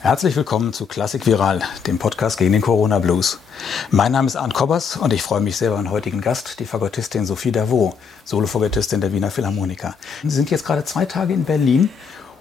Herzlich willkommen zu Klassik Viral, dem Podcast gegen den Corona Blues. Mein Name ist Arndt Kobbers und ich freue mich sehr über meinen heutigen Gast, die Fagottistin Sophie Davot, Solofagottistin der Wiener Philharmoniker. Sie sind jetzt gerade zwei Tage in Berlin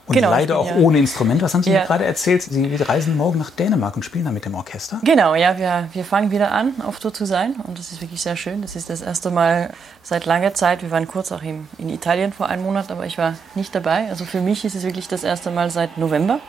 und genau, leider auch ja. ohne Instrument. Was haben Sie ja. mir gerade erzählt? Sie reisen morgen nach Dänemark und spielen da mit dem Orchester? Genau, ja, wir, wir fangen wieder an, auf Tour zu sein. Und das ist wirklich sehr schön. Das ist das erste Mal seit langer Zeit. Wir waren kurz auch in, in Italien vor einem Monat, aber ich war nicht dabei. Also für mich ist es wirklich das erste Mal seit November.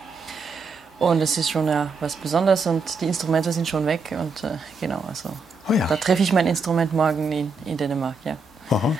Und es ist schon ja, was Besonderes und die Instrumente sind schon weg. Und äh, genau, also oh ja. da treffe ich mein Instrument morgen in, in Dänemark, ja. Aha.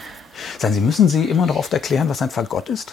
Sagen Sie, müssen Sie immer noch oft erklären, was ein Fagott ist?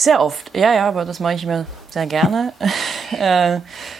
Sehr oft, ja, ja, aber das mache ich mir sehr gerne. Äh,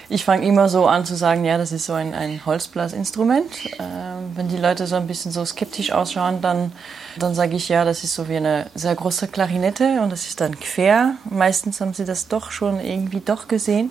ich fange immer so an zu sagen, ja, das ist so ein, ein Holzblasinstrument. Ähm, wenn die Leute so ein bisschen so skeptisch ausschauen, dann, dann sage ich, ja, das ist so wie eine sehr große Klarinette und das ist dann quer. Meistens haben sie das doch schon irgendwie doch gesehen.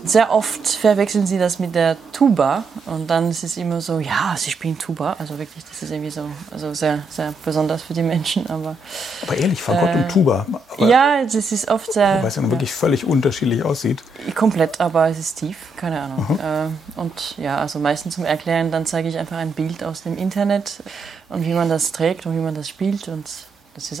Sehr oft verwechseln sie das mit der Tuba und dann ist es immer so, ja, sie spielen Tuba. Also wirklich, das ist irgendwie so also sehr, sehr besonders für die Menschen. Aber, aber ehrlich, Fagott äh, und Tuba. Aber ja, das ist oft sehr. Weil es ja, ja wirklich völlig unterschiedlich aussieht. Komplett, aber es ist tief, keine Ahnung. Äh, und ja, also meistens zum Erklären, dann zeige ich einfach ein Bild aus dem Internet und wie man das trägt und wie man das spielt und das ist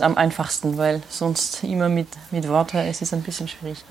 am einfachsten, weil sonst immer mit, mit Worten es ist ein bisschen schwierig.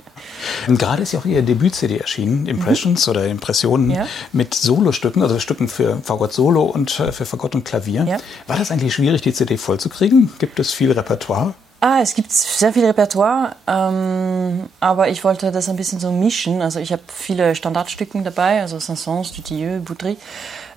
Und gerade ist ja auch Ihr Debüt-CD erschienen, Impressions mhm. oder Impressionen ja. mit Solostücken, also Stücken für Fagott Solo und äh, für Fagott und Klavier. Ja. War das eigentlich schwierig, die CD vollzukriegen? Gibt es viel Repertoire? Ah, es gibt sehr viel Repertoire, ähm, aber ich wollte das ein bisschen so mischen. Also ich habe viele Standardstücken dabei, also Saint-Saëns, Dutilleux, Boudry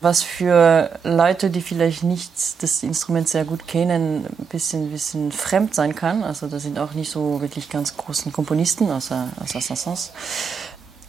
was für Leute, die vielleicht nicht das Instrument sehr gut kennen, ein bisschen, bisschen fremd sein kann. Also da sind auch nicht so wirklich ganz großen Komponisten, außer, außer Saint-Saëns.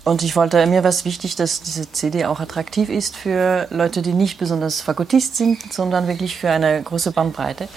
Und ich wollte, mir war es wichtig, dass diese CD auch attraktiv ist für Leute, die nicht besonders Fagottist sind, sondern wirklich für eine große Bandbreite.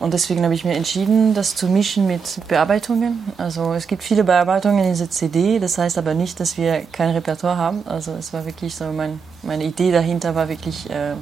Und deswegen habe ich mir entschieden, das zu mischen mit Bearbeitungen. Also es gibt viele Bearbeitungen in dieser CD, das heißt aber nicht, dass wir kein Repertoire haben. Also es war wirklich so, mein, meine Idee dahinter war wirklich, äh,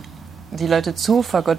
die Leute zu Fagott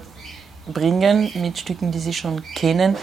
bringen mit Stücken, die sie schon kennen.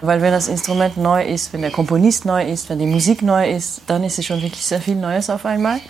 Weil wenn das Instrument neu ist, wenn der Komponist neu ist, wenn die Musik neu ist, dann ist es schon wirklich sehr viel Neues auf einmal.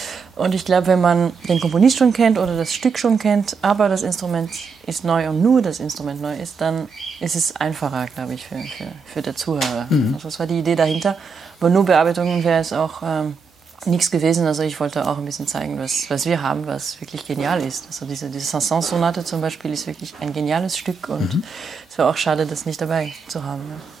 Und ich glaube, wenn man den Komponist schon kennt oder das Stück schon kennt, aber das Instrument ist neu und nur das Instrument neu ist, dann ist es einfacher, glaube ich, für, für, für den Zuhörer. Mhm. Also das war die Idee dahinter. Aber nur Bearbeitungen wäre es auch ähm, nichts gewesen. Also ich wollte auch ein bisschen zeigen, was, was wir haben, was wirklich genial ist. Also diese, diese Saint-Saëns-Sonate zum Beispiel ist wirklich ein geniales Stück und mhm. es wäre auch schade, das nicht dabei zu haben. Ja.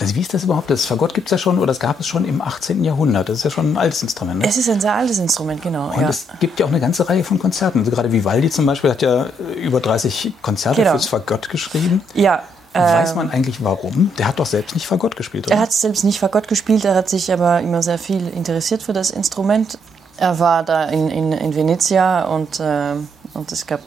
Also wie ist das überhaupt? Das Fagott gibt es ja schon, oder es gab es schon im 18. Jahrhundert. Das ist ja schon ein altes Instrument. Ne? Es ist ein sehr altes Instrument, genau. Und ja. es gibt ja auch eine ganze Reihe von Konzerten. Also gerade Vivaldi zum Beispiel hat ja über 30 Konzerte genau. fürs Fagott geschrieben. Ja. Weiß man eigentlich warum? Der hat doch selbst nicht Fagott gespielt, oder? Er hat selbst nicht Fagott gespielt, er hat sich aber immer sehr viel interessiert für das Instrument. Er war da in, in, in Venezia und, äh, und es gab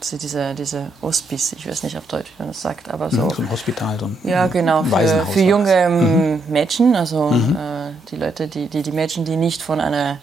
diese, diese Hospice, ich weiß nicht auf Deutsch, wie man das sagt, aber so. So ein Hospital, so ein Ja, genau, für, für junge ähm, mhm. Mädchen, also mhm. äh, die Leute, die, die, die Mädchen, die nicht von einer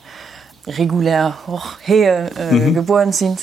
regulär Hochhehe äh, mhm. geboren sind.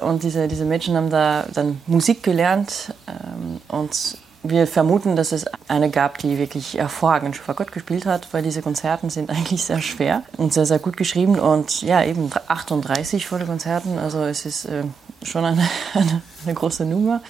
Und diese, diese Mädchen haben da dann Musik gelernt ähm, und wir vermuten, dass es eine gab, die wirklich hervorragend Schofagott gespielt hat, weil diese Konzerten sind eigentlich sehr schwer und sehr, sehr gut geschrieben. Und ja, eben 38 volle Konzerten, also es ist äh, schon eine, eine, eine, große Nummer.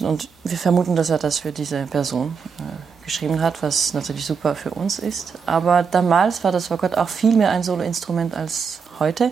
Und wir vermuten, dass er das für diese Person äh, geschrieben hat, was natürlich super für uns ist. Aber damals war das Fagott auch viel mehr ein Soloinstrument als heute.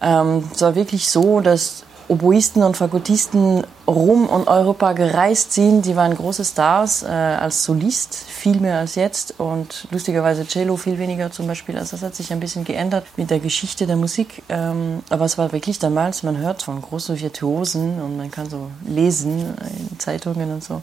Ähm, es war wirklich so, dass Oboisten und Fagottisten rum und Europa gereist sind. Die waren große Stars äh, als Solist, viel mehr als jetzt. Und lustigerweise Cello viel weniger zum Beispiel. Also das hat sich ein bisschen geändert mit der Geschichte der Musik. Ähm, aber es war wirklich damals, man hört von großen Virtuosen und man kann so lesen in Zeitungen und so.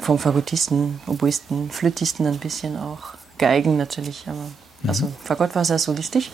Vom Fagottisten, Oboisten, Flötisten ein bisschen auch. Geigen natürlich, aber mhm. also Fagott war sehr solistisch.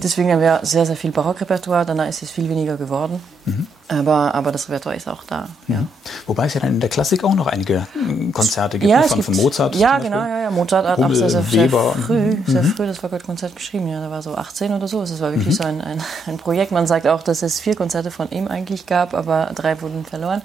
Deswegen haben wir sehr, sehr viel Barockrepertoire. Danach ist es viel weniger geworden. Mhm. Aber, aber das Repertoire ist auch da. Ja. Wobei es ja dann in der Klassik auch noch einige hm, Konzerte gibt, ja, von, gibt, von Mozart. Ja, genau. Ja, ja. Mozart hat Hummel, auch sehr, sehr, sehr früh, mhm. sehr früh das Fagottkonzert geschrieben. Ja, da war so 18 oder so. Es war wirklich mhm. so ein, ein, ein Projekt. Man sagt auch, dass es vier Konzerte von ihm eigentlich gab, aber drei wurden verloren.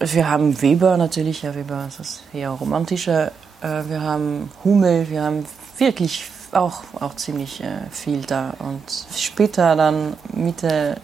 Wir haben Weber natürlich. Ja, Weber ist das eher romantischer. Äh, wir haben Hummel. Wir haben wirklich auch, auch ziemlich äh, viel da. Und später dann Mitte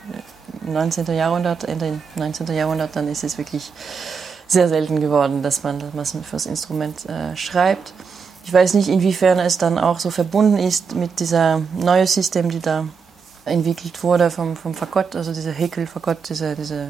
19. Jahrhundert, Ende 19. Jahrhundert, dann ist es wirklich sehr selten geworden, dass man, dass man fürs Instrument äh, schreibt. Ich weiß nicht, inwiefern es dann auch so verbunden ist mit dieser neuen System, die da entwickelt wurde vom, vom Fagott, also dieser Häkel-Fagott, diese, diese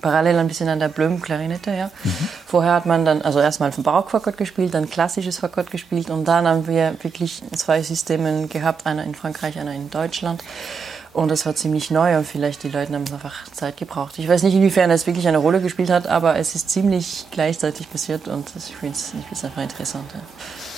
parallel ein bisschen an der Blöm-Klarinette. Ja. Mhm. Vorher hat man dann, also erstmal vom Barock-Fagott gespielt, dann klassisches Fagott gespielt und dann haben wir wirklich zwei Systeme gehabt, einer in Frankreich, einer in Deutschland. Und das war ziemlich neu und vielleicht die Leute haben es einfach Zeit gebraucht. Ich weiß nicht, inwiefern es wirklich eine Rolle gespielt hat, aber es ist ziemlich gleichzeitig passiert und ich finde es einfach interessant. Ja.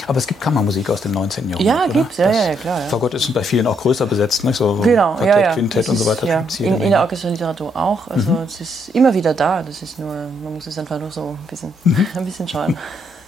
Aber es gibt Kammermusik aus dem 19. Jahrhundert. Ja, gibt es, ja, ja, klar. Ja. Fagott ist bei vielen auch größer besetzt, nicht? so genau, Quartett, ja, ja. Quintett und so weiter. Ja. In, in, der Orchesterliteratur auch. Also mhm. es ist immer wieder da. Das ist nur, man muss es einfach nur so ein bisschen, mhm. ein bisschen schauen.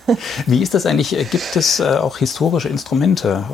Wie ist das eigentlich? Gibt es äh, auch historische Instrumente?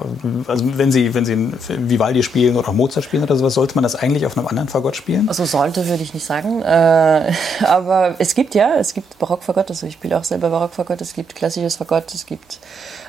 Also wenn Sie, wenn Sie Vivaldi spielen oder Mozart spielen oder sowas, sollte man das eigentlich auf einem anderen Fagott spielen? Also sollte würde ich nicht sagen. Äh, aber es gibt ja, es gibt Barockfagott, also ich spiele auch selber Barockfagott, es gibt klassisches Fagott, es gibt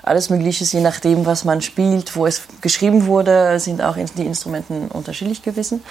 alles Mögliche, je nachdem, was man spielt, wo es geschrieben wurde, sind auch die Instrumenten unterschiedlich gewesen.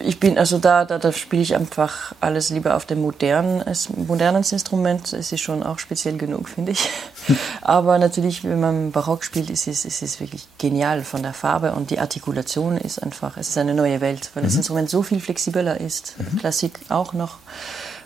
Ich bin also da, da, da spiele ich einfach alles lieber auf dem modernen, modernen Instrument. Es ist schon auch speziell genug, finde ich. Aber natürlich, wenn man Barock spielt, ist es, ist es wirklich genial von der Farbe und die Artikulation ist einfach, es ist eine neue Welt, weil mhm. das Instrument so viel flexibler ist, mhm. Klassik auch noch,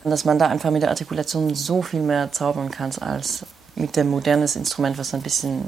und dass man da einfach mit der Artikulation so viel mehr zaubern kann als mit dem modernen Instrument, was ein bisschen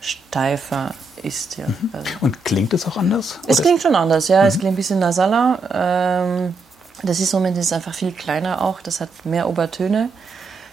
steifer ist. Ja. Mhm. Also Und klingt es auch anders? Es klingt schon anders, ja. Mhm. Es klingt ein bisschen nasaler. Ähm, das Instrument ist einfach viel kleiner auch. Das hat mehr Obertöne.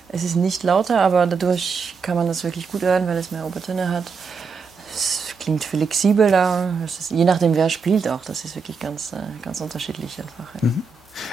Es ist nicht lauter, aber dadurch kann man das wirklich gut hören, weil es mehr Obertöne hat. Es klingt flexibler. Ist, je nachdem, wer spielt auch. Das ist wirklich ganz, äh, ganz unterschiedlich einfach. Ja. Mhm.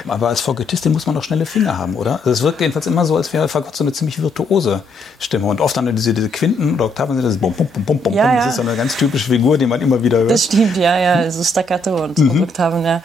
Aber als Fagottistin muss man doch schnelle Finger haben, oder? Also es wirkt jedenfalls immer so, als wäre Fagott so eine ziemlich virtuose Stimme. Und oft dann diese, diese Quinten oder Oktaven sind das bum, bum, bum, bum, bum. Ja, Das ist so eine ganz typische Figur, die man immer wieder hört. Das stimmt, ja, ja. So Staccato und, mhm. und Oktaven, ja.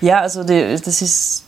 Ja, also die, das ist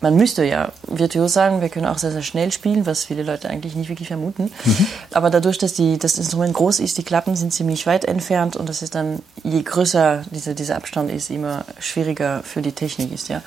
man müsste ja virtuos sagen, wir können auch sehr, sehr schnell spielen, was viele Leute eigentlich nicht wirklich vermuten. Mhm. Aber dadurch, dass die, das Instrument groß ist, die Klappen sind ziemlich weit entfernt und das ist dann, je größer diese, dieser Abstand ist, immer schwieriger für die Technik ist, ja.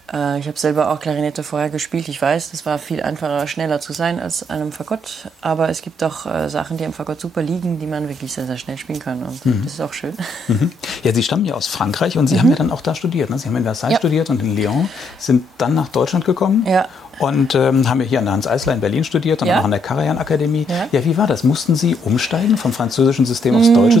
Äh, ich habe selber auch Klarinette vorher gespielt. Ich weiß, das war viel einfacher, schneller zu sein als einem Fagott. Aber es gibt auch äh, Sachen, die am Fagott super liegen, die man wirklich sehr, sehr schnell spielen kann. Und mhm. das ist auch schön. Mhm. Ja, Sie stammen ja aus Frankreich und Sie mhm. haben ja dann auch da studiert. Ne? Sie haben in Versailles ja. studiert und in Lyon, sind dann nach Deutschland gekommen. Ja und ähm, haben ja hier an der Hans Eisler in Berlin studiert und ja. auch an der Karajan Akademie. Ja. ja. wie war das? Mussten Sie umsteigen vom französischen System aufs mm. deutsche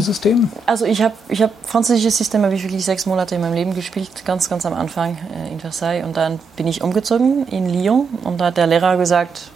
System? Also ich habe ich hab französisches System habe ich wirklich sechs Monate in meinem Leben gespielt, ganz ganz am Anfang äh, in Versailles und dann bin ich umgezogen in Lyon und da hat der Lehrer gesagt,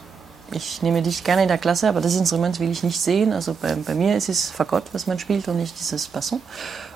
ich nehme dich gerne in der Klasse, aber das Instrument will ich nicht sehen. Also bei, bei mir ist es Fagott, was man spielt und nicht dieses Basson.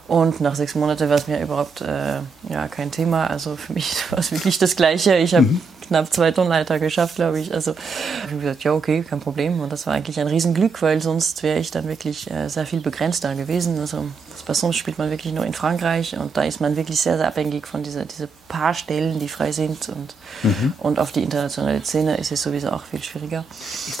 Und nach sechs Monaten war es mir überhaupt äh, ja, kein Thema. Also für mich war es wirklich das Gleiche. Ich habe mhm knapp zwei Tonleiter geschafft, glaube ich. Also ich habe gesagt, ja, okay, kein Problem. Und das war eigentlich ein Riesenglück, weil sonst wäre ich dann wirklich äh, sehr viel begrenzter gewesen. Also das Basson spielt man wirklich nur in Frankreich und da ist man wirklich sehr, sehr abhängig von dieser diese paar Stellen, die frei sind. Und, mhm. und auf die internationale Szene ist es sowieso auch viel schwieriger. Ist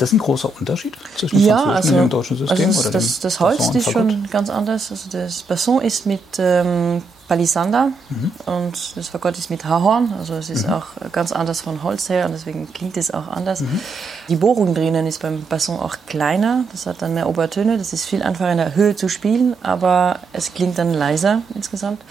das ein großer Unterschied zwischen dem ja, französischen also, und dem deutschen System? Also das, das, das Holz ist schon ganz anders. Also das Basson ist mit ähm, Palisander mhm. und das Fagott ist mit Haarhorn, also es ist mhm. auch ganz anders von Holz her und deswegen klingt es auch anders. Mhm. Die Bohrung drinnen ist beim Basson auch kleiner, das hat dann mehr Obertöne, das ist viel einfacher in der Höhe zu spielen, aber es klingt dann leiser insgesamt.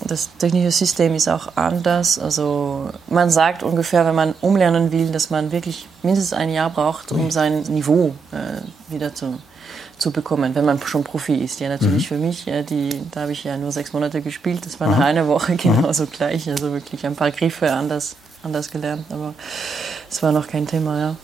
Das technische System ist auch anders. Also man sagt ungefähr, wenn man umlernen will, dass man wirklich mindestens ein Jahr braucht, um sein Niveau äh, wieder zu zu bekommen, wenn man schon Profi ist. Ja, natürlich mhm. für mich, ja, die, da habe ich ja nur sechs Monate gespielt, das war nach einer Woche genauso mhm. gleich. Also wirklich ein paar Griffe anders, anders gelernt, aber es war noch kein Thema. Ja.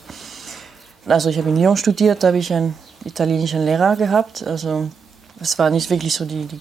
Also ich habe in Lyon studiert, da habe ich einen italienischen Lehrer gehabt. Also es war nicht wirklich so die, die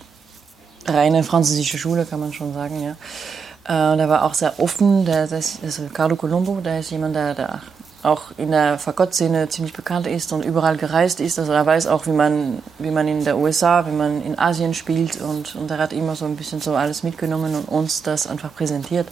reine französische Schule, kann man schon sagen. Ja. Äh, der war auch sehr offen. Der, der ist, also Carlo Colombo, der ist jemand, der, der auch in der Fagott-Szene ziemlich bekannt ist und überall gereist ist. Also er weiß auch, wie man, wie man in der USA, wie man in Asien spielt und, und er hat immer so ein bisschen so alles mitgenommen und uns das einfach präsentiert.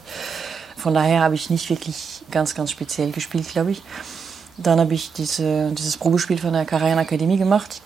Von daher habe ich nicht wirklich ganz, ganz speziell gespielt, glaube ich. Dann habe ich diese, dieses Probespiel von der Karajan Akademie gemacht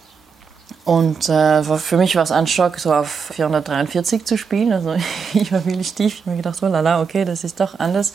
Und äh, für mich war es ein Schock, so auf 443 zu spielen. Also ich war wirklich tief. Ich habe mir gedacht, oh lala, okay, das ist doch anders.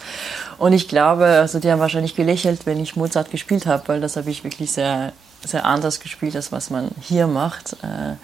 Und ich glaube, also die haben wahrscheinlich gelächelt, wenn ich Mozart gespielt habe, weil das habe ich wirklich sehr, sehr anders gespielt, als was man hier macht. Äh,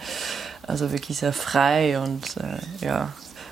also wirklich sehr frei und äh, ja,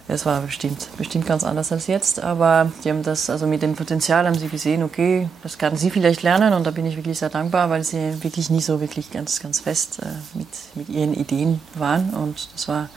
es war bestimmt, bestimmt ganz anders als jetzt, aber die haben das, also mit dem Potenzial haben sie gesehen, okay, das kann sie vielleicht lernen und da bin ich wirklich sehr dankbar, weil sie wirklich nie so wirklich ganz, ganz fest äh, mit, mit ihren Ideen waren und das war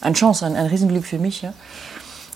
eine Chance, ein, ein Riesenglück für mich. Ja.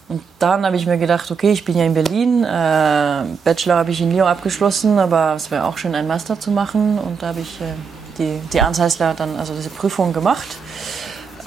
Und dann habe ich mir gedacht, okay, ich bin ja in Berlin, äh, Bachelor habe ich in Lyon abgeschlossen, aber es wäre auch schön, einen Master zu machen und da habe ich äh, die, die Anzeisler dann, also diese Prüfung gemacht.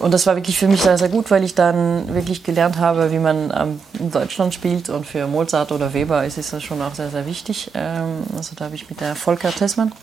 Und das war wirklich für mich sehr, sehr gut, weil ich dann wirklich gelernt habe, wie man ähm, in Deutschland spielt. Und für Mozart oder Weber ist es schon auch sehr, sehr wichtig. Ähm, also da habe ich mit der Volker Tessmann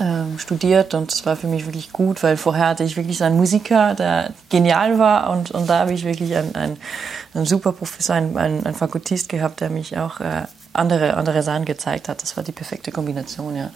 ähm, studiert und das war für mich wirklich gut, weil vorher hatte ich wirklich einen Musiker, der genial war und, und da habe ich wirklich einen, einen, einen super Professor, einen, einen, einen Fakultist gehabt, der mich auch äh, andere, andere Sachen gezeigt hat. Das war die perfekte Kombination, ja.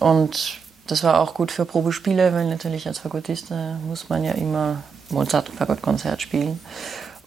Und das war auch gut für Probespiele, weil natürlich als Fagottist äh, muss man ja immer Mozart-Fagottkonzert spielen.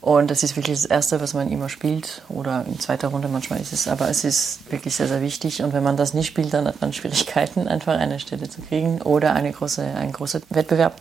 Und das ist wirklich das Erste, was man immer spielt. Oder in zweiter Runde manchmal ist es. Aber es ist wirklich sehr, sehr wichtig. Und wenn man das nicht spielt, dann hat man Schwierigkeiten, einfach eine Stelle zu kriegen oder eine große, einen großen Wettbewerb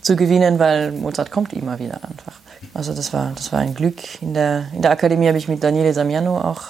zu gewinnen, weil Mozart kommt immer wieder einfach. Also das war, das war ein Glück. In der, in der Akademie habe ich mit Daniele Samiano auch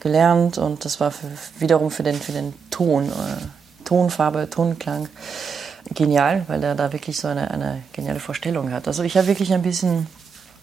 gelernt. Und das war für, wiederum für den, für den Ton. Tonfarbe, Tonklang genial, weil er da wirklich so eine, eine geniale Vorstellung hat. Also ich habe wirklich ein bisschen,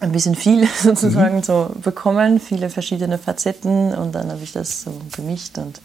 ein bisschen viel sozusagen mhm. so bekommen, viele verschiedene Facetten und dann habe ich das so gemischt und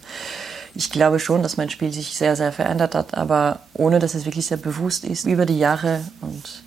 ich glaube schon, dass mein Spiel sich sehr, sehr verändert hat, aber ohne dass es wirklich sehr bewusst ist über die Jahre und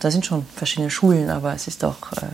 da sind schon verschiedene Schulen, aber es ist doch, äh,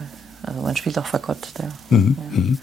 also man spielt auch Fagott. Mhm. Ja.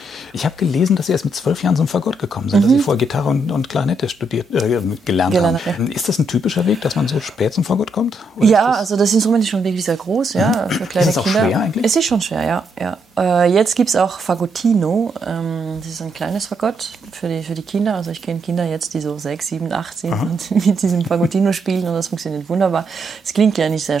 Mhm. Ich habe gelesen, dass Sie erst mit zwölf Jahren zum Fagott gekommen sind, mhm. dass Sie vorher Gitarre und, und Klarinette studiert, äh, gelernt Gelernt, haben. Ja. Ist das ein typischer Weg, dass man so spät zum Fagott kommt? ja, das also das Instrument ist schon wirklich sehr groß, ja, mhm. für kleine ist das auch Kinder. schwer eigentlich? Es ist schon schwer, ja. ja. Äh, jetzt gibt es auch Fagottino, ähm, das ist ein kleines Fagott für die, für die Kinder. Also ich kenne Kinder jetzt, die so sechs, sieben, acht sind Aha. und mit diesem Fagottino spielen und das funktioniert wunderbar. Es klingt ja nicht sehr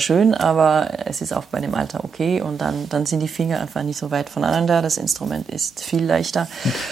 schön, aber es ist auch bei dem Alter okay und dann, dann sind die Finger einfach nicht so weit voneinander. Das Instrument ist viel leichter.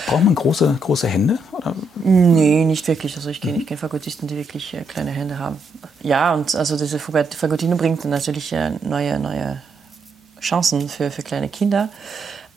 Braucht man große, große Hände? Oder? Nee, nicht wirklich. Also ich kenne mhm. kenn Fagottisten, die wirklich äh, kleine Hände haben. Ja, und also diese Fagottino bringt natürlich äh, neue, neue Chancen für, für kleine Kinder.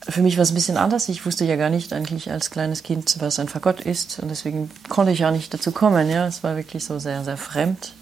Für mich war es ein bisschen anders. Ich wusste ja gar nicht eigentlich als kleines Kind, was ein Fagott ist. Und deswegen konnte ich auch nicht dazu kommen. Ja, es war wirklich so sehr, sehr fremd.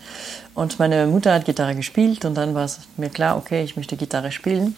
Und meine Mutter hat Gitarre gespielt und dann war es mir klar, okay, ich möchte Gitarre spielen.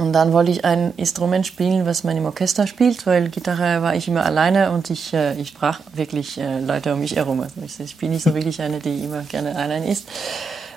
Und dann wollte ich ein Instrument spielen, was man im Orchester spielt, weil Gitarre war ich immer alleine und ich, äh, ich brach wirklich äh, Leute um mich herum. Also ich, ich bin nicht so wirklich eine, die immer gerne allein ist.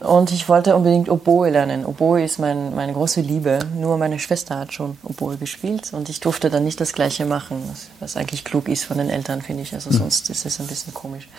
Und ich wollte unbedingt Oboe lernen. Oboe ist mein, meine große Liebe. Nur meine Schwester hat schon Oboe gespielt und ich durfte dann nicht das Gleiche machen, was, eigentlich klug ist von den Eltern, finde ich. Also mhm. sonst ist es ein bisschen komisch.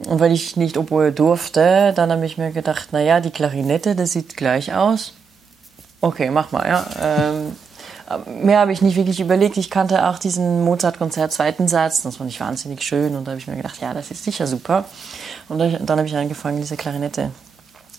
Und weil ich nicht Oboe durfte, dann habe ich mir gedacht, naja, die Klarinette, das sieht gleich aus okay, mach mal, ja. Ähm, mehr habe ich nicht wirklich überlegt. Ich kannte auch diesen Mozart-Konzert zweiten Satz, das fand ich wahnsinnig schön und da habe ich mir gedacht, ja, das ist sicher super. Und dann habe ich angefangen, diese Klarinette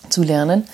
zu lernen.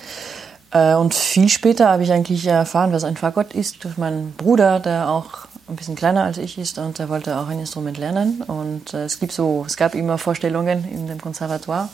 Äh, und viel später habe ich eigentlich erfahren, was ein Fagott ist, durch meinen Bruder, der auch ein bisschen kleiner als ich ist und der wollte auch ein Instrument lernen. Und äh, es gibt so, es gab immer Vorstellungen in dem Konservatoire.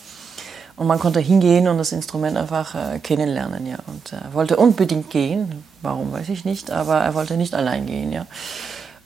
Und man konnte hingehen und das Instrument einfach äh, kennenlernen, ja. Und er wollte unbedingt gehen, warum weiß ich nicht, aber er wollte nicht allein gehen, ja.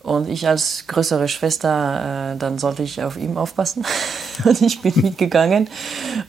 Und ich als größere Schwester, äh, dann sollte ich auf ihm aufpassen. und ich bin mitgegangen.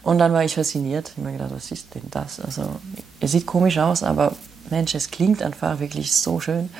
Und dann war ich fasziniert. Ich habe mir gedacht, was ist denn das? Also, es sieht komisch aus, aber Mensch, es klingt einfach wirklich so schön.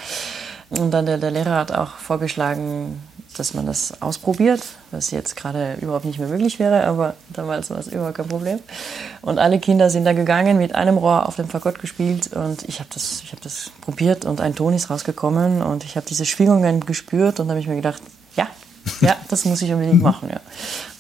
Und dann der, der Lehrer hat auch vorgeschlagen, dass man das ausprobiert, was jetzt gerade überhaupt nicht mehr möglich wäre, aber damals war es überhaupt kein Problem. Und alle Kinder sind da gegangen, mit einem Rohr auf dem Fagott gespielt und ich habe das, hab das probiert und ein Ton ist rausgekommen und ich habe diese Schwingungen gespürt und habe ich mir gedacht, ja, ja, das muss ich unbedingt machen. Ja.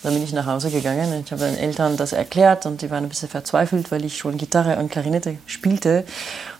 Dann bin ich nach Hause gegangen und ich habe den Eltern das erklärt und die waren ein bisschen verzweifelt, weil ich schon Gitarre und Klarinette spielte.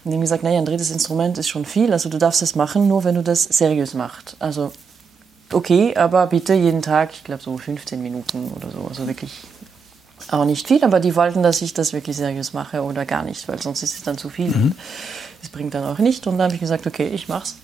Und die haben gesagt, naja, ein drittes Instrument ist schon viel, also du darfst es machen, nur wenn du das seriös machst. Also okay, aber bitte jeden Tag, ich glaube so 15 Minuten oder so, also wirklich auch nicht viel, aber die wollten, dass ich das wirklich seriös mache oder gar nicht, weil sonst ist es dann zu viel. Mhm. Das bringt dann auch nicht. Und dann habe ich gesagt, okay, ich mach's.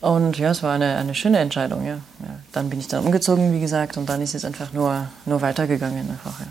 Und ja, es war eine, eine schöne Entscheidung. Ja. ja. Dann bin ich dann umgezogen, wie gesagt, und dann ist es einfach nur, nur weitergegangen. Einfach, ja.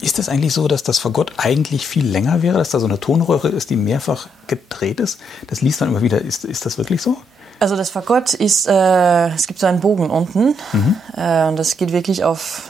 Ist das eigentlich so, dass das Fagott eigentlich viel länger wäre, dass da so eine Tonröhre ist, die mehrfach gedreht ist? Das liest dann immer wieder. Ist, ist das wirklich so? Also das Fagott ist, äh, es gibt so einen Bogen unten mhm. äh, und das geht wirklich auf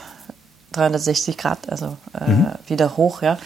360 Grad, also äh, mhm. wieder hoch. Ja.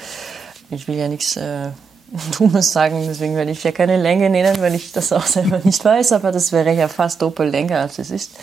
Ich will ja nichts äh, Dummes sagen, deswegen werde ich ja keine Länge nennen, weil ich das auch selber nicht weiß, aber das wäre ja fast doppelt länger als es ist.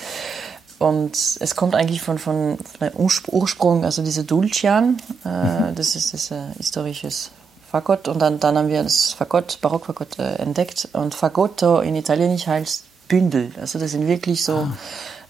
Und es kommt eigentlich von, von, von einem Ursprung, also diese Dulcian, äh, mhm. das ist das äh, historisches Fagott. Und dann, dann haben wir das Fagott, Barockfagott äh, entdeckt. Und Fagotto in Italienisch heißt Bündel. Also das sind wirklich so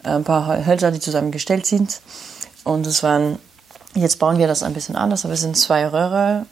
ah. ein paar Hölzer, die zusammengestellt sind. Und es waren, jetzt bauen wir das ein bisschen anders, aber es sind zwei Röhre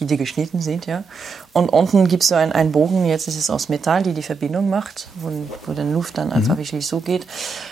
die, die geschnitten sind, ja. Und unten gibt es so einen, einen Bogen, jetzt ist es aus Metall, die die Verbindung macht, wo, wo die Luft dann einfach mhm. wirklich so geht.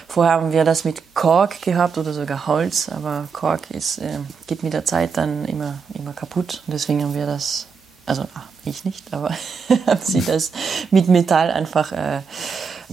Vorher haben wir das mit Kork gehabt oder sogar Holz, aber Kork ist, äh, geht mit der Zeit dann immer, immer kaputt. Und deswegen haben wir das, also ach, ich nicht, aber haben sie das mit Metall einfach äh,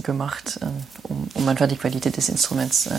gemacht, ähm, um, um einfach die Qualität des Instruments äh,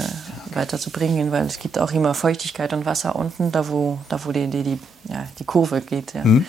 weiterzubringen, weil es gibt auch immer Feuchtigkeit und Wasser unten, da wo, da wo die, die, die, ja, die Kurve geht. Ja. Mhm.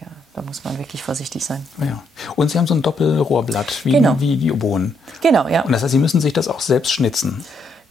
ja. da muss man wirklich vorsichtig sein. Ja. Und Sie haben so ein Doppelrohrblatt, wie, genau. wie die Oboen. Genau, ja. Und das heißt, Sie müssen sich das auch selbst schnitzen.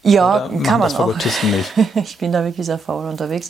Ja, kann man auch. Ich bin da wirklich sehr faul unterwegs.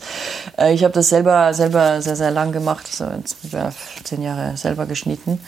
Äh, ich habe das selber, selber sehr, sehr lang gemacht, so zehn Jahre selber geschnitten.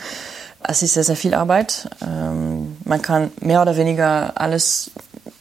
Es ist sehr, sehr viel Arbeit. Ähm, man kann mehr oder weniger alles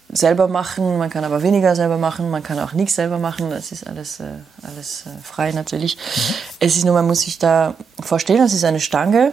selber machen, man kann aber weniger selber machen, man kann auch nichts selber machen. Das ist alles, äh, alles äh, frei natürlich. Mhm. Es ist nur, man muss sich da vorstellen, das ist eine Stange,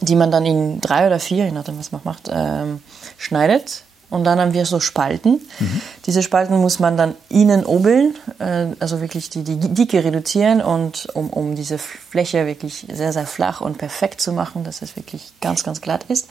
die man dann in drei oder vier, je nachdem was man macht, ähm, schneidet und dann haben wir so Spalten. Mhm. Diese Spalten muss man dann innen obeln, äh, also wirklich die, die Dicke reduzieren und um, um diese Fläche wirklich sehr, sehr flach und perfekt zu machen, dass es wirklich ganz, ganz glatt ist.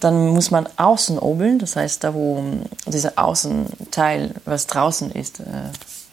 Dann muss man außen obeln, das heißt da, wo dieser Außenteil, was draußen ist, äh,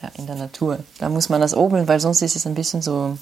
ja, in der Natur, da muss man das obeln, weil sonst ist es ein bisschen so,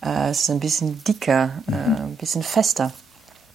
äh, es ist ein bisschen dicker, mhm. ein bisschen fester.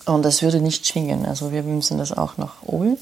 Und das würde nicht schwingen. Also wir müssen das auch noch hobeln.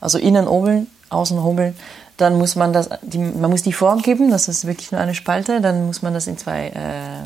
Also innen hobeln, außen hobeln. Dann muss man das, die, man muss die Form geben, das ist wirklich nur eine Spalte. Dann muss man das in zwei äh,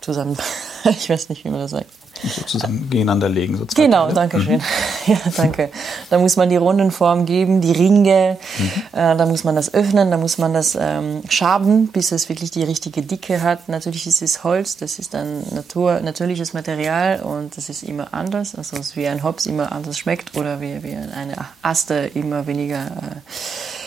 zusammen, ich weiß nicht, wie man das sagt sozusagen gegeneinander legen. So genau, danke schön. Mhm. Ja, danke. Da muss man die Rundenform geben, die Ringe, mhm. äh, da muss man das öffnen, da muss man das ähm, schaben, bis es wirklich die richtige Dicke hat. Natürlich ist es Holz, das ist ein Natur, natürliches Material und das ist immer anders. Also es wie ein Hops immer anders schmeckt oder wie, wie eine Aste immer weniger, äh,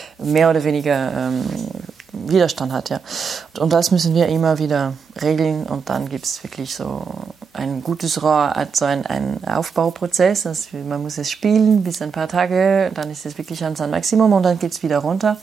mehr oder weniger ähm, Widerstand hat. Ja. Und das müssen wir immer wieder regeln und dann gibt es wirklich so ein gutes Rohr hat so einen, einen Aufbauprozess. Also man muss es spielen bis ein paar Tage, dann ist es wirklich an sein Maximum und dann geht es wieder runter.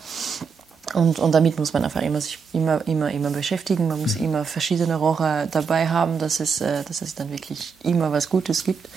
Und, und damit muss man einfach immer sich immer, immer, immer beschäftigen. Man muss immer verschiedene Rohre dabei haben, dass es, äh, dass es dann wirklich immer was Gutes gibt.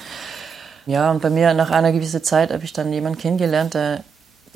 Ja, und bei mir nach einer gewissen Zeit habe ich dann jemanden kennengelernt, der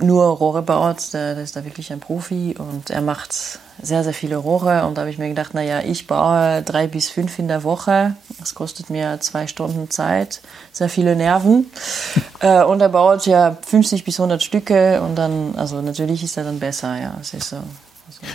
nur Rohre baut. Der, der ist da wirklich ein Profi und er macht sehr, sehr viele Rohre. Und da habe ich mir gedacht, naja, ich baue drei bis fünf in der Woche. Das kostet mir zwei Stunden Zeit, sehr viele Nerven. äh, und er baut ja 50 bis 100 Stücke und dann, also natürlich ist er dann besser, ja. Es ist so.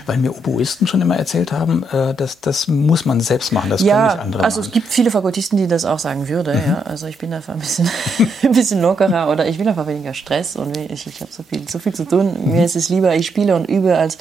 Weil mir Oboisten schon immer erzählt haben, äh, dass das muss man selbst machen, das ja, können nicht andere also machen. es gibt viele Fagottisten, die das auch sagen würden. Mhm. Ja. Also ich bin einfach ein bisschen, ein bisschen lockerer oder ich will einfach weniger Stress und ich, ich habe so viel, so viel zu tun. Mhm. Mir ist es lieber, ich spiele und übe, als,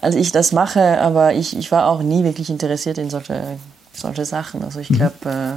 als ich das mache. Aber ich, ich war auch nie wirklich interessiert in solche, solche Sachen. Also ich glaube... Mhm. Äh,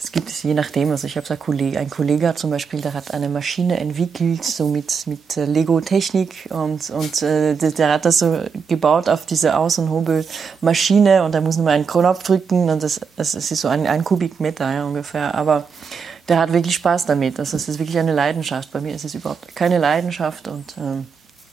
es gibt es je nachdem. Also ich habe einen Kollege, ein Kollege zum Beispiel, der hat eine Maschine entwickelt, so mit, mit äh, Lego-Technik und, und äh, der, hat das so gebaut auf diese Außenhobelmaschine und da muss man einen Knopf drücken und das, das ist so ein, ein Kubikmeter ja, ungefähr. Aber der hat wirklich Spaß damit. Also es ist wirklich eine Leidenschaft. Bei mir ist es überhaupt keine Leidenschaft und, ähm,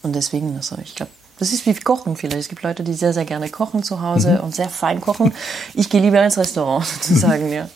und deswegen, also ich glaube, das ist wie Kochen vielleicht. Es gibt Leute, die sehr, sehr gerne kochen zu Hause mhm. und sehr fein kochen. Ich gehe lieber ins Restaurant sozusagen, ja.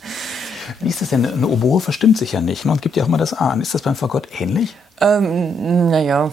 Wie ist das denn? Eine Oboe verstimmt sich ja nicht ne? und gibt ja auch immer das A an. Ist das beim Fagott ähnlich? Ähm, naja,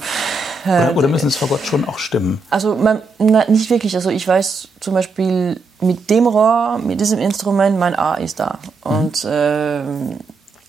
Oder, oder müssen es Fagott schon auch stimmen? Also man, na, nicht wirklich. Also ich weiß zum Beispiel mit dem Rohr, mit diesem Instrument, mein A ist da. Und mhm. äh,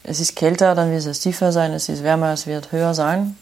es ist kälter, dann wird es tiefer sein, es ist wärmer, es wird höher sein.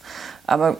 Aber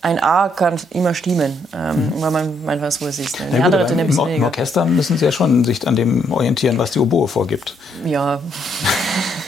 ein A kann immer stimmen, ähm, mhm. weil man, weiß, wo es ist. Die ja, andere gut, im, Im Orchester müssen Sie ja schon sich an dem orientieren, was die Oboe vorgibt. Ja,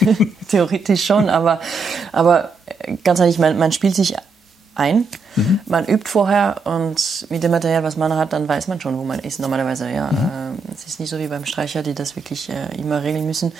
theoretisch schon, aber, aber ganz ehrlich, man, man spielt sich ein. Mhm. Man übt vorher und mit dem Material, was man hat, dann weiß man schon, wo man ist. Normalerweise, ja. Mhm. Äh, es ist nicht so wie beim Streicher, die das wirklich äh, immer regeln müssen.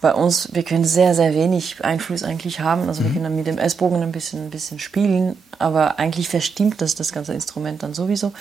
Bei uns, wir können sehr, sehr wenig Einfluss eigentlich haben. Also mhm. wir können dann mit dem S-Bogen ein bisschen, ein bisschen spielen, aber eigentlich verstimmt das das ganze Instrument dann sowieso.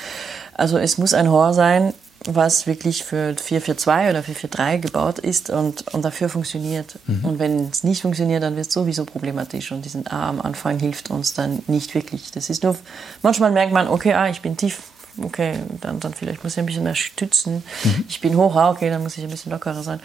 Also es muss ein Horn sein, was wirklich für 442 oder 443 gebaut ist und, und dafür funktioniert. Mhm. Und wenn es nicht funktioniert, dann wird es sowieso problematisch und diesen A am Anfang hilft uns dann nicht wirklich. Das ist nur, manchmal merkt man, okay, ah, ich bin tief, okay, dann, dann vielleicht muss ich ein bisschen mehr stützen. Mhm. Ich bin hoch, ah, okay, dann muss ich ein bisschen lockerer sein.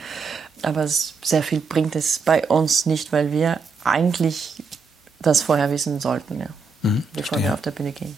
Aber sehr viel bringt es bei uns nicht, weil wir eigentlich das vorher wissen sollten, ja, mhm, bevor wir auf der Bühne gehen.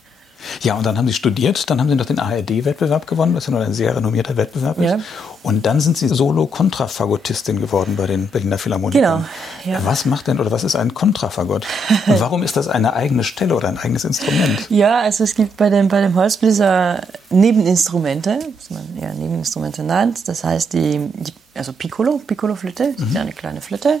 Ja, und dann haben Sie studiert, dann haben Sie noch den ARD-Wettbewerb gewonnen, was ja noch ein sehr renommierter Wettbewerb ist. Ja. Und dann sind Sie Solo-Kontrafagottistin geworden bei den Berliner Philharmonikern. Genau. Ja. Was macht denn oder was ist ein Kontrafagott? Und warum ist das eine eigene Stelle oder ein eigenes Instrument? Ja, also es gibt bei dem, bei dem Holzbläser Nebeninstrumente, was man ja Nebeninstrumente nennt. Das heißt, die, die also Piccolo, Piccolo-Flöte, das mhm. ist eine kleine Flöte.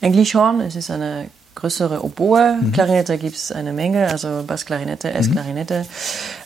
Englischhorn, es ist eine größere Oboe. Mhm. Klarinette gibt es eine Menge, also Bassklarinette, S-Klarinette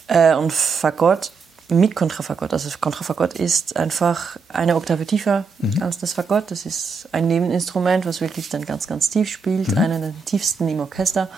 mhm. äh, und Fagott mit Kontrafagott. Also Kontrafagott ist einfach eine Oktave tiefer mhm. als das Fagott. Das ist ein Nebeninstrument, was wirklich dann ganz, ganz tief spielt, mhm. einer der tiefsten im Orchester.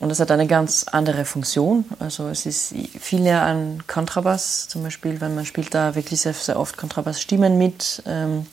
Und es hat eine ganz andere Funktion. Also es ist viel näher an Kontrabass, zum Beispiel, wenn man spielt da wirklich sehr, sehr oft Kontrabassstimmen mit. Ähm,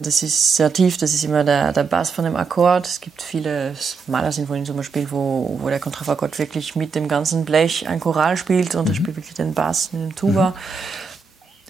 das ist sehr tief, das ist immer der, der Bass von dem Akkord. Es gibt viele Malersinfonien zum Beispiel, wo, wo der Kontrafagott wirklich mit dem ganzen Blech ein Choral spielt und mhm. er spielt wirklich den Bass mit dem Tuba. Mhm.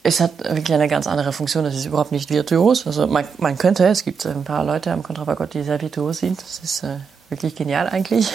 Es hat wirklich eine ganz andere Funktion, das ist überhaupt nicht virtuos. Also man, man könnte, es gibt ein paar Leute am Kontrafagott, die sehr virtuos sind. Das ist äh, wirklich genial eigentlich.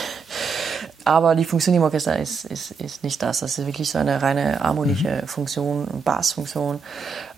Aber die Funktion im Orchester ist, ist, ist nicht das. Das ist wirklich so eine reine harmonische mhm. Funktion, Bassfunktion.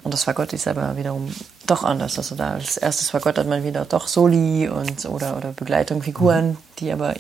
Und das Fagott ist aber wiederum doch anders. Also da als erstes Fagott hat man wieder doch Soli und, oder, oder Begleitung, Figuren, mhm. die aber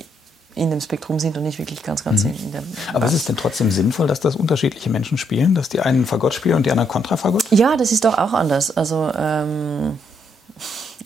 in dem Spektrum sind und nicht wirklich ganz, ganz mhm. in, der. Aber ist es denn trotzdem sinnvoll, dass das unterschiedliche Menschen spielen, dass die einen Fagott spielen und die anderen Kontrafagott? Ja, das ist doch auch anders. Also ähm,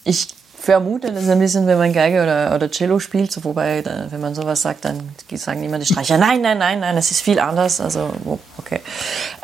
ich vermute das ein bisschen, wenn man Geige oder, oder Cello spielt, so, wobei, da, wenn man sowas sagt, dann sagen immer die Streicher, nein, nein, nein, nein, es ist viel anders. Also, okay.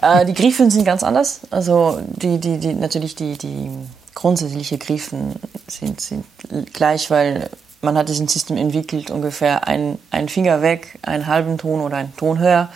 Äh, die Griefen sind ganz anders. Also, die, die, die, natürlich die, die grundsätzliche Griefen sind, sind gleich, weil man hat diesen System entwickelt, ungefähr ein, ein Finger weg, einen halben Ton oder einen Ton höher.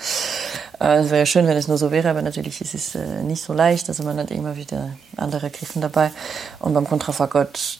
Äh, es wäre schön, wenn es nur so wäre, aber natürlich ist es äh, nicht so leicht. Also man hat immer wieder andere Griffe dabei. Und beim Kontrafagott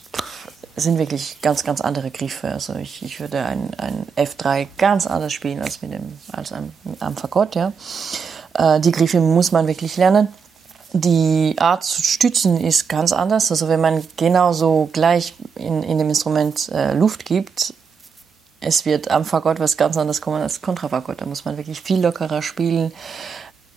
sind wirklich ganz, ganz andere Griffe. Also ich, ich würde ein, ein F3 ganz anders spielen als mit dem, als am, am Fagott, ja. Äh, die Griffe muss man wirklich lernen. Die Art zu stützen ist ganz anders. Also wenn man genauso gleich in, in dem Instrument äh, Luft gibt, es wird am Fagott was ganz anderes kommen als Kontrafagott. Da muss man wirklich viel lockerer spielen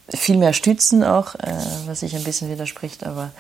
viel mehr stützen auch, äh, was sich ein bisschen widerspricht, aber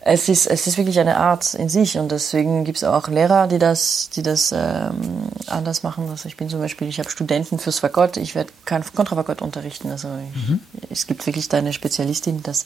es ist, es ist wirklich eine Art in sich und deswegen gibt es auch Lehrer, die das, die das ähm, anders machen. Also ich bin zum Beispiel, ich habe Studenten fürs Fagott, ich werde kein Kontrafagott unterrichten. Also ich, mhm. es gibt wirklich da eine Spezialistin, die das,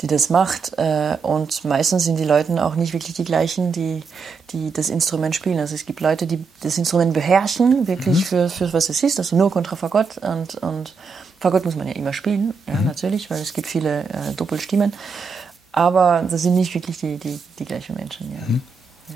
die das macht äh, und meistens sind die Leute auch nicht wirklich die gleichen, die, die das Instrument spielen. Also es gibt Leute, die das Instrument beherrschen, wirklich mhm. für, für was es ist, also nur Kontrafagott und, und Fagott muss man ja immer spielen, ja, mhm. natürlich, weil es gibt viele äh, Doppelstimmen. Aber das sind nicht wirklich die, die, die gleichen Menschen. Ja. Mhm. Ja.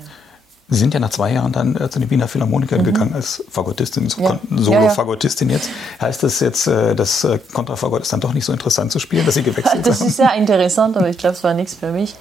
Sie sind ja nach zwei Jahren dann äh, zu den Wiener Philharmonikern mhm. gegangen als Fagottistin, ja. Solo-Fagottistin jetzt. Heißt das jetzt, äh, dass äh, Kontrafagott ist dann doch nicht so interessant zu spielen, dass Sie gewechselt das haben? Das ist sehr interessant, aber ich glaube, es war nichts für mich.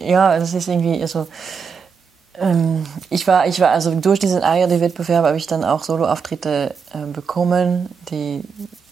Ja, das ist irgendwie, also ähm, ich war, ich war, also durch diesen ARD-Wettbewerb habe ich dann auch Solo-Auftritte äh, bekommen, die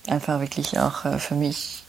einfach wirklich auch äh, für mich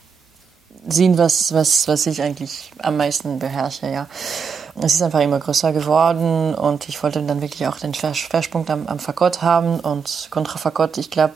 sehen, was, was, was ich eigentlich am meisten beherrsche. Ja. Es ist einfach immer größer geworden und ich wollte dann wirklich auch den Schwerpunkt am, am Fagott haben und Kontrafagott, ich glaube,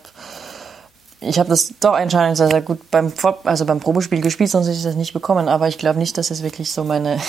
ich habe das doch anscheinend sehr, sehr gut beim, also beim Probespiel gespielt, sonst hätte ich das nicht bekommen. Aber ich glaube nicht, dass es wirklich so meine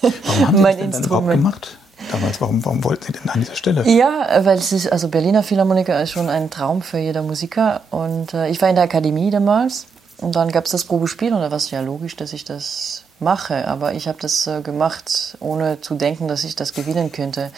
Warum haben mein das denn Instrument gemacht? Damals, warum, warum wollten Sie denn an dieser Stelle? Ja, weil es ist, also Berliner Philharmoniker ist schon ein Traum für jeder Musiker. Und äh, ich war in der Akademie damals und dann gab es das Probespiel und da war es ja logisch, dass ich das mache. Aber ich habe das äh, gemacht, ohne zu denken, dass ich das gewinnen könnte.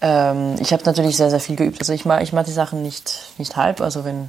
Ähm, ich habe natürlich sehr, sehr viel geübt. Also ich mache ich mach die Sachen nicht, nicht halb. Also wenn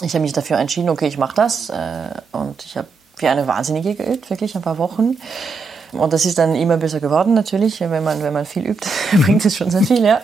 ich habe mich dafür entschieden, okay, ich mache das. Äh, und ich habe wie eine Wahnsinnige geübt, wirklich ein paar Wochen. Und das ist dann immer besser geworden natürlich, wenn man, wenn man viel übt, bringt es schon sehr viel, ja.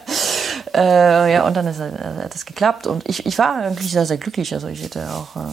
Äh, ja, und dann ist, hat es geklappt und ich, ich war eigentlich sehr, sehr glücklich. Also ich hätte auch, äh,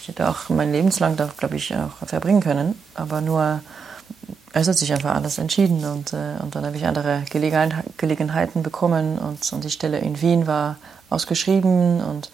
ich hätte auch mein Lebenslang da, glaube ich, auch verbringen können. Aber nur, es hat sich einfach anders entschieden und, äh, und dann habe ich andere Gelegenheit, Gelegenheiten bekommen und, und die Stelle in Wien war ausgeschrieben und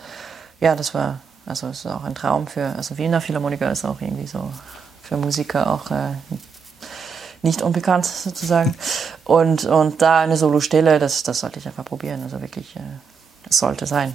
ja, das war, also es ist auch ein Traum für, also Wiener Philharmoniker ist auch irgendwie so für Musiker auch äh, nicht unbekannt sozusagen. Und, und da eine Solostelle, das, das sollte ich einfach probieren. Also wirklich, äh, es sollte sein.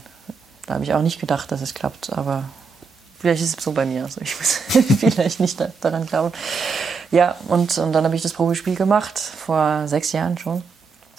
Da habe ich auch nicht gedacht, dass es klappt, aber vielleicht ist es so bei mir. Also ich muss vielleicht nicht daran glauben. Ja, und, und dann habe ich das Probespiel gemacht, vor sechs Jahren schon.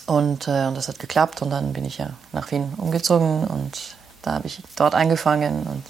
Und, äh, und das hat geklappt und dann bin ich ja nach Wien umgezogen und da habe ich dort angefangen und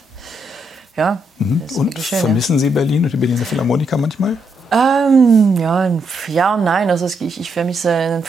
ja. Mhm. Und schön, vermissen ja. Sie Berlin und die Berliner Philharmoniker manchmal? Ähm, ja, ja und nein. Also ich, ich vermisse.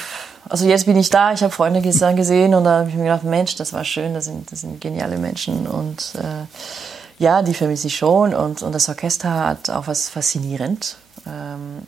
Also jetzt bin ich da, ich habe Freunde gesehen und da habe ich mir gedacht, Mensch, das war schön, das sind, das sind geniale Menschen und äh, ja, die vermisse ich schon und, und das Orchester hat auch was faszinierend. Ähm,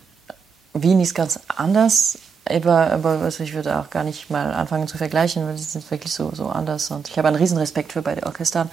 Wien ist ganz anders, aber, aber also ich würde auch gar nicht mal anfangen zu vergleichen, weil sie sind wirklich so, so anders und ich habe einen riesen Respekt für beide Orchestern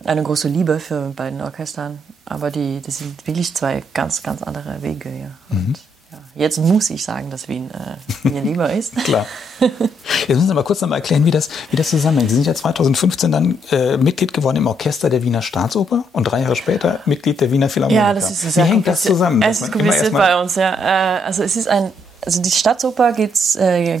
eine große Liebe für beiden Orchestern. Aber die, das sind wirklich zwei ganz, ganz andere Wege. Ja. Mhm. ja. Jetzt muss ich sagen, dass Wien äh, mir lieber ist. Klar. Jetzt müssen Sie mal kurz noch mal erklären, wie das, wie das zusammenhängt. Sie sind ja 2015 dann äh, Mitglied geworden im Orchester der Wiener Staatsoper und drei Jahre später Mitglied der Wiener Philharmoniker. Ja, das ist sehr Wie hängt das zusammen? Es ist kompliziert bei uns, ja. Äh, also es ist ein also die Staatsoper gibt es äh,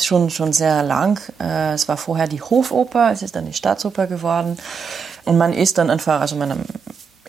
schon, schon sehr lang. Äh, es war vorher die Hofoper, es ist dann die Staatsoper geworden. Und man ist dann einfach, also man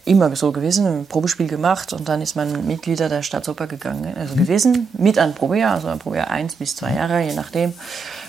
immer so gewesen, ein Probespiel gemacht und dann ist man Mitglieder der Staatsoper gegangen, also gewesen, mit einem Probejahr, also ein Probejahr eins bis zwei Jahre, je nachdem.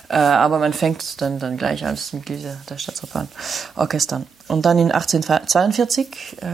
Äh, aber man fängt dann, dann gleich als Mitglied der Staatsopern-Orchestern. Und dann in 1842 äh,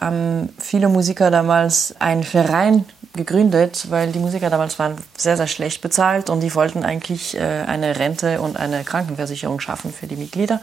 haben viele Musiker damals einen Verein gegründet, weil die Musiker damals waren sehr, sehr schlecht bezahlt und die wollten eigentlich äh, eine Rente und eine Krankenversicherung schaffen für die Mitglieder.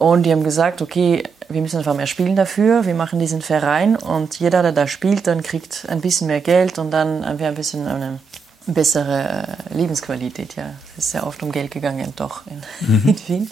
Und die haben gesagt, okay, wir müssen einfach mehr spielen dafür. Wir machen diesen Verein und jeder, der da spielt, dann kriegt ein bisschen mehr Geld und dann haben wir ein bisschen eine bessere äh, Lebensqualität. Ja, es ist sehr oft um Geld gegangen, doch in, mhm. in Wien.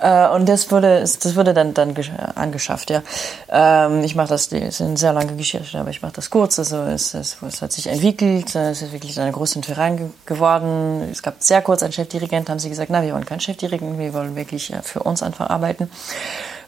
Äh, und das wurde, das wurde dann, dann angeschafft. Ja, ähm, ich mache das, das ist eine sehr lange Geschichte, aber ich mache das kurz. Also es, es, es, hat sich entwickelt, es ist wirklich ein großer Verein geworden. Es gab sehr kurz einen Chefdirigent, haben sie gesagt, na, wir wollen keinen Chefdirigent, wir wollen wirklich äh, für uns einfach arbeiten.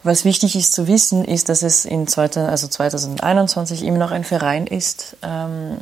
Was wichtig ist zu wissen, ist, dass es in 2000, also 2021 immer noch ein Verein ist, ähm,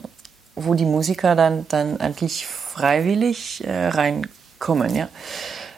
wo die Musiker dann, dann eigentlich freiwillig äh, reinkommen. Ja?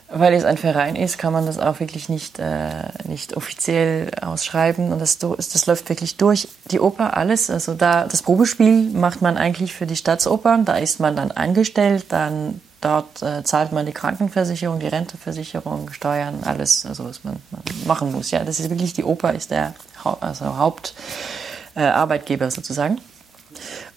Weil es ein Verein ist, kann man das auch wirklich nicht, äh, nicht offiziell ausschreiben. Und das, das läuft wirklich durch die Oper, alles. Also da, das Probespiel macht man eigentlich für die Staatsopern. Da ist man dann angestellt, dann dort äh, zahlt man die Krankenversicherung, die Renteversicherung, Steuern, alles, also was man, man machen muss. Ja, das ist wirklich, die Oper ist der also Hauptarbeitgeber äh, sozusagen.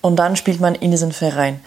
Und dann spielt man in diesem Verein.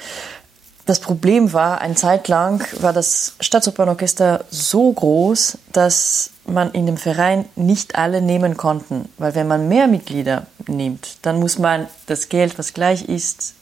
Das Problem war, eine Zeit lang war das Staatsopernorchester so groß, dass man in dem Verein nicht alle nehmen konnten. Weil wenn man mehr Mitglieder nimmt, dann muss man das Geld, was gleich ist,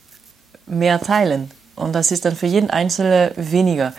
mehr teilen. Und das ist dann für jeden Einzelnen weniger.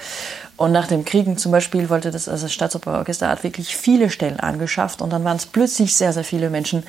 Und nach dem Kriegen zum Beispiel wollte das also Staatsoperorchester hat wirklich viele Stellen angeschafft und dann waren es plötzlich sehr, sehr viele Menschen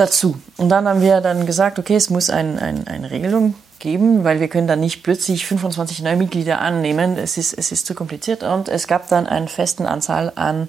dazu. Und dann haben wir dann gesagt, okay, es muss ein, ein, eine Regelung geben, weil wir können dann nicht plötzlich 25 neue Mitglieder annehmen. Es ist, es ist zu kompliziert. Und es gab dann eine festen Anzahl an,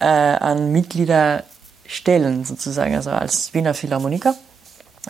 äh, an Mitgliederstellen sozusagen, also als Wiener Philharmoniker.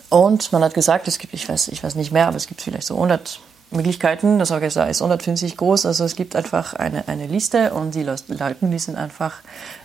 Und man hat gesagt, es gibt, ich weiß, ich weiß nicht mehr, aber es gibt vielleicht so 100 Möglichkeiten. Das Orchester ist 150 groß, also es gibt einfach eine, eine Liste und die Leute müssen einfach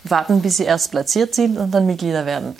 warten, bis sie erst platziert sind und dann Mitglieder werden.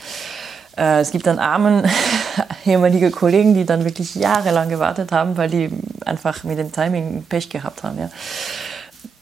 Äh, es gibt dann armen ehemalige Kollegen, die dann wirklich jahrelang gewartet haben, weil die einfach mit dem Timing Pech gehabt haben. Ja.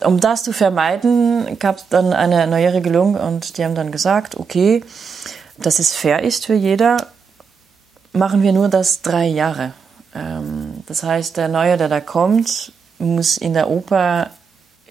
Um das zu vermeiden, gab es dann eine neue Regelung und die haben dann gesagt, okay, dass es fair ist für jeder, machen wir nur das drei Jahre. Ähm, das heißt, der Neue, der da kommt, muss in der Oper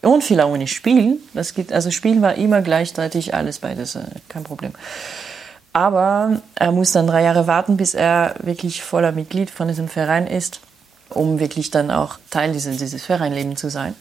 und Philharmonisch spielen. Das geht, also Spielen war immer gleichzeitig alles beides, äh, kein Problem. Aber er muss dann drei Jahre warten, bis er wirklich voller Mitglied von diesem Verein ist, um wirklich dann auch Teil dieses, dieses Vereinlebens zu sein.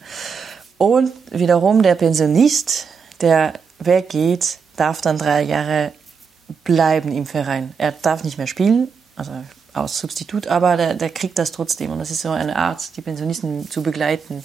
Und wiederum der Pensionist, der weggeht, darf dann drei Jahre bleiben im Verein. Er darf nicht mehr spielen, also aus Substitut, aber der, der kriegt das trotzdem. Und das ist so eine Art, die Pensionisten zu begleiten,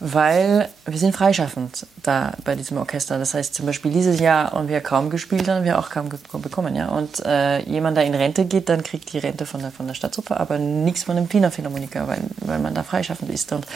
weil wir sind freischaffend da bei diesem Orchester. Das heißt zum Beispiel dieses Jahr haben wir kaum gespielt, haben wir auch kaum bekommen. Ja? Und äh, jemand, der in Rente geht, dann kriegt die Rente von der, von der Staatsoper, aber nichts von dem Wiener Philharmoniker, weil, weil man da freischaffend ist. Und,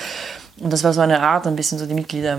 und das war so eine Art, ein bisschen so die Mitglieder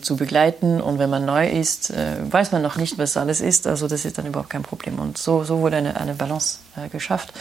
zu begleiten. Und wenn man neu ist, äh, weiß man noch nicht, was alles ist. Also das ist dann überhaupt kein Problem. Und so, so wurde eine, eine Balance äh, geschafft.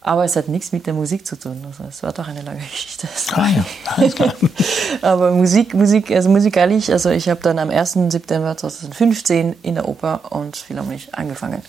Aber es hat nichts mit der Musik zu tun. Also es war doch eine lange Geschichte. Ah ja, klar. Aber Musik, Musik, also musikalisch, also ich habe dann am 1. September 2015 in der Oper und Philharmonisch angefangen.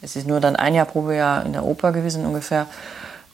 Es ist nur dann ein Jahr Probejahr in der Oper gewesen ungefähr.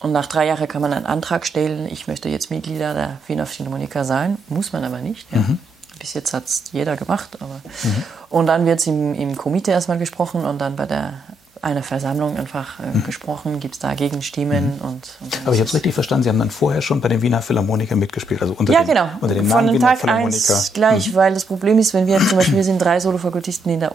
Und nach drei Jahren kann man einen Antrag stellen, ich möchte jetzt Mitglieder der Wiener Philharmoniker sein. Muss man aber nicht. Ja. Mhm. Bis jetzt hat es jeder gemacht. Aber mhm. Und dann wird es im, im Komitee erstmal gesprochen und dann bei der einer Versammlung einfach äh, mhm. gesprochen, gibt es da Gegenstimmen. Mhm. Und, und Aber ich habe es richtig verstanden, Sie haben dann vorher schon bei den Wiener Philharmonikern mitgespielt, also unter ja, dem, genau. unter dem Von Namen Tag Wiener Philharmoniker. Eins gleich, mhm. weil das Problem ist, wenn wir zum Beispiel, wir sind drei Solofakultisten in der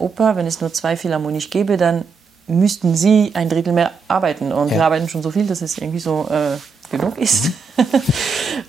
Oper, wenn es nur zwei Philharmonisch gäbe, dann müssten Sie ein Drittel mehr arbeiten. Und ja. wir arbeiten schon so viel, dass es irgendwie so äh, genug ist. Mhm.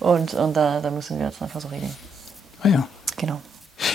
und und da, da müssen wir jetzt einfach so regeln. Ah ja. Genau.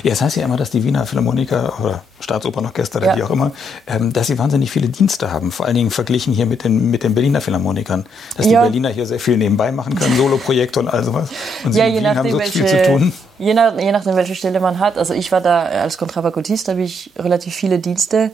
Ja, es heißt ja immer, dass die Wiener Philharmoniker oder Staatsopernorchester oder ja. wie auch immer, ähm, dass sie wahnsinnig viele Dienste haben. Vor allen Dingen verglichen hier mit den, mit den Berliner Philharmonikern. Dass ja. die Berliner hier sehr viel nebenbei machen können, Soloprojekte und all sowas. Und sie ja, je nachdem, haben so welche, viel zu tun. Je, nach, je nachdem, welche Stelle man hat. Also ich war da als Kontrafakultist, da habe ich relativ viele Dienste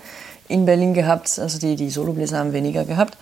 in Berlin gehabt. Also die, die Solobläser haben weniger gehabt.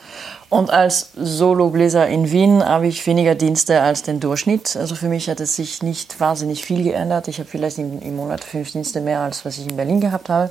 Und als Solobläser in Wien habe ich weniger Dienste als den Durchschnitt. Also für mich hat es sich nicht wahnsinnig viel geändert. Ich habe vielleicht im, im Monat fünf Dienste mehr, als was ich in Berlin gehabt habe.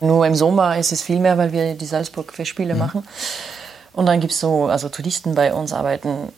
Nur im Sommer ist es viel mehr, weil wir die Salzburg-Festspiele mhm. machen. Und dann gibt es so, also Touristen bei uns arbeiten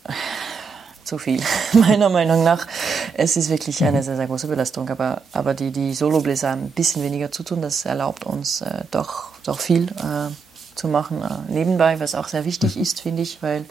zu viel, meiner Meinung nach. Es ist wirklich eine mhm. sehr, sehr große Belastung. Aber, aber die, die Solobläser haben ein bisschen weniger zu tun. Das erlaubt uns äh, doch, doch viel. Äh, zu machen äh, nebenbei, was auch sehr wichtig mhm. ist, finde ich, weil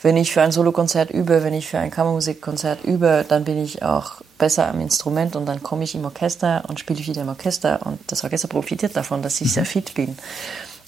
wenn ich für ein Solokonzert übe, wenn ich für ein Kammermusikkonzert übe, dann bin ich auch besser am Instrument und dann komme ich im Orchester und spiele wieder im Orchester und das Orchester profitiert davon, dass ich mhm. sehr fit bin.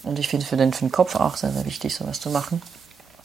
Und ich finde für den, für den Kopf auch sehr, sehr wichtig, sowas zu machen.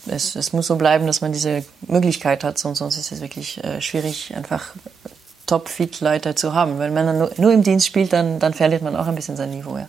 Es, es muss so bleiben, dass man diese Möglichkeit hat, sonst, sonst ist es wirklich äh, schwierig, einfach top-fit-Leute zu haben. Wenn man nur, nur, im Dienst spielt, dann, dann verliert man auch ein bisschen sein Niveau. Ja.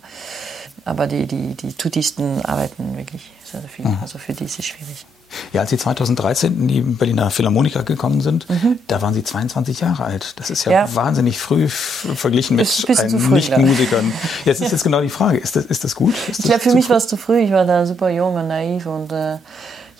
Aber die, die, die Tutisten arbeiten wirklich sehr, sehr viel. Mhm. Also für die ist es schwierig. Ja, als Sie 2013 in die Berliner Philharmoniker gekommen sind, mhm. da waren Sie 22 Jahre alt. Das ist ja, ja. wahnsinnig früh verglichen mit Nicht-Musikern. Jetzt ist jetzt genau die Frage, ist das, ist das gut? Ist ich glaube, für mich war es zu früh. Ich war da super jung und naiv und äh,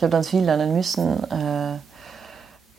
habe dann viel lernen müssen. Äh,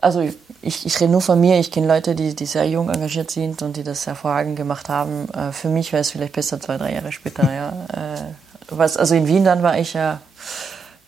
also ich, ich rede nur von mir, ich kenne Leute, die, die sehr jung engagiert sind und die das hervorragend gemacht haben. Äh, für mich wäre es vielleicht besser zwei, drei Jahre später. Ja. Äh, was, also in Wien dann war ich ja,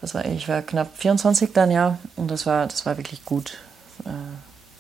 was war ich, ich war knapp 24 dann, ja, und das war, das war wirklich gut.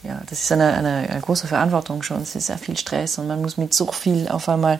Ja, das ist eine, eine, eine große Verantwortung schon, es ist sehr viel Stress und man muss mit so viel auf einmal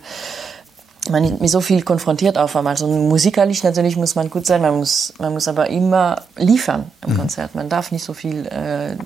man ist mit so viel konfrontiert auf einmal. Also musikalisch natürlich muss man gut sein, man muss, man muss aber immer liefern im mhm. Konzert. Man darf nicht so viel äh,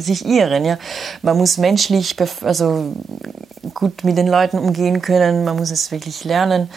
sich irren. Ja? Man muss menschlich also gut mit den Leuten umgehen können, man muss es wirklich lernen,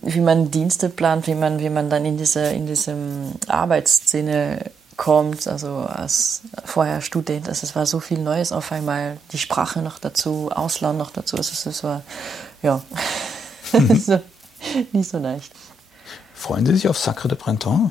wie man Dienste plant, wie man, wie man dann in diese in diesem Arbeitsszene kommt, also als vorher Student, also es war so viel Neues auf einmal, die Sprache noch dazu, Ausland noch dazu, also es war, ja, so, nicht so leicht. Freuen Sie sich auf Sacre de Printemps?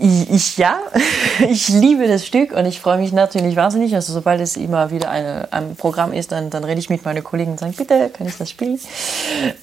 Ich, ich, ja, ich liebe das Stück und ich freue mich natürlich wahnsinnig. Also sobald es immer wieder eine, ein Programm ist, dann, dann rede ich mit meinen Kollegen und sage, bitte, kann ich das spielen?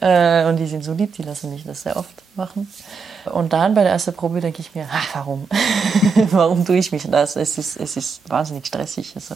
Äh, und die sind so lieb, die lassen mich das sehr oft machen. Und dann bei der ersten Probe denke ich mir, ach, warum? warum tue ich mich das? Es ist, es ist wahnsinnig stressig. Also,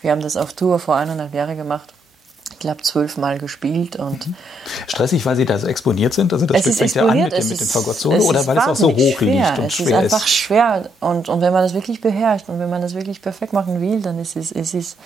wir haben das auf Tour vor eineinhalb Jahren gemacht glaube, zwölfmal gespielt. Und mhm. Stressig, weil Sie da so exponiert sind? Also das Stück fängt ja an mit dem, mit dem Fagott-Solo oder weil es auch so hoch schwer. liegt und es schwer ist? Es ist einfach schwer. Und, und wenn man das wirklich beherrscht und wenn man das wirklich perfekt machen will, dann ist es, es ist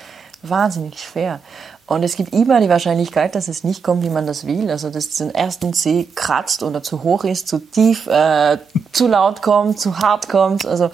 wahnsinnig schwer. Und es gibt immer die Wahrscheinlichkeit, dass es nicht kommt, wie man das will. Also, dass den ersten C kratzt oder zu hoch ist, zu tief, äh, zu laut kommt, zu hart kommt. Also,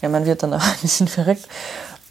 ja, man wird dann auch ein bisschen verrückt.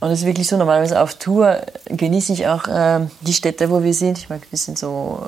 Und es ist wirklich so, normalerweise auf Tour genieße ich auch äh, die Städte, wo wir sind. Ich mag ein bisschen so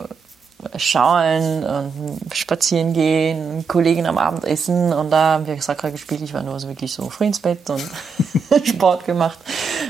äh, schauen und spazieren gehen, Kollegen am Abendessen und da haben wir Sakra gespielt. Ich war nur so wirklich so früh ins Bett und Sport gemacht.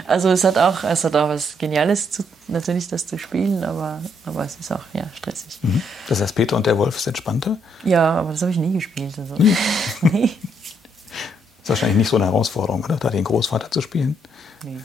Also es hat auch, es hat auch was Geniales, zu, natürlich das zu spielen, aber, aber es ist auch ja, stressig. Mhm. Das heißt, Peter und der Wolf ist entspannter? Ja, aber das habe ich nie gespielt. Also. nee. ist wahrscheinlich nicht so eine Herausforderung, oder? Da den Großvater zu spielen. Nee.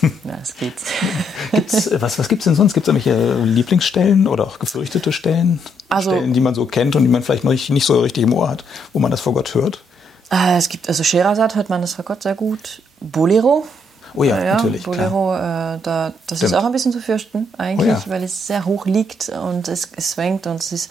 Na, es geht. Gibt's, was was gibt es denn sonst? Gibt es irgendwelche Lieblingsstellen oder auch gefürchtete Stellen? Also, Stellen, die man so kennt und die man vielleicht nicht, so richtig im Ohr hat, wo man das vor Gott hört? Äh, es gibt, also Scheherazade hört man das vor Gott sehr gut. Bolero. Oh ja, ja natürlich. Bolero, äh, da, das Stimmt. ist auch ein bisschen zu fürchten, eigentlich, oh ja. weil es sehr hoch liegt und es, es schwenkt und es ist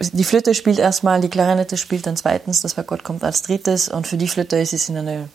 die Flöte spielt erstmal, die Klarinette spielt dann zweitens, das Fagott kommt als drittes und für die Flöte ist es in eine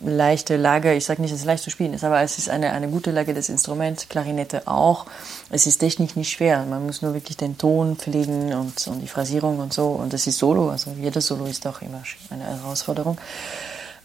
leichte Lage. Ich sage nicht, dass es leicht zu spielen ist, aber es ist eine, eine gute Lage des Instruments, Klarinette auch. Es ist technisch nicht schwer. Man muss nur wirklich den Ton pflegen und, und die Phrasierung und so. Und es ist Solo, also jedes Solo ist auch immer eine Herausforderung.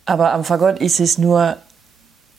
Aber am Fagott ist es nur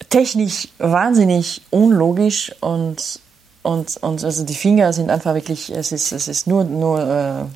technisch wahnsinnig unlogisch und und, und also die Finger sind einfach wirklich, es ist, es ist nur, nur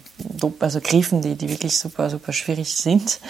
äh, also Griffen, die, die wirklich super, super schwierig sind.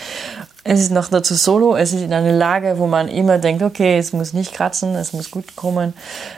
Es ist noch dazu solo, es ist in einer Lage, wo man immer denkt, okay, es muss nicht kratzen, es muss gut kommen.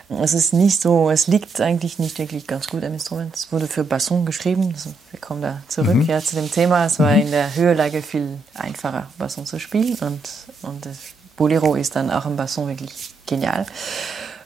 Es ist nicht so, es liegt eigentlich nicht wirklich ganz gut am Instrument. Es wurde für Basson geschrieben, also wir kommen da zurück mhm. ja, zu dem Thema. Es war mhm. in der Höhelage viel einfacher, Basson zu spielen und, und das Bolero ist dann auch im Basson wirklich genial.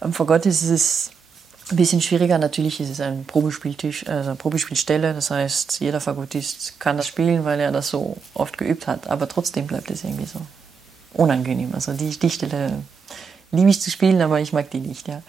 Und vor Gott ist es ein bisschen schwieriger. Natürlich ist es ein Probespieltisch, also eine Probespielstelle. Das heißt, jeder Fagottist kann das spielen, weil er das so oft geübt hat. Aber trotzdem bleibt es irgendwie so unangenehm. Also die, die Stelle liebe ich zu spielen, aber ich mag die nicht. Ja.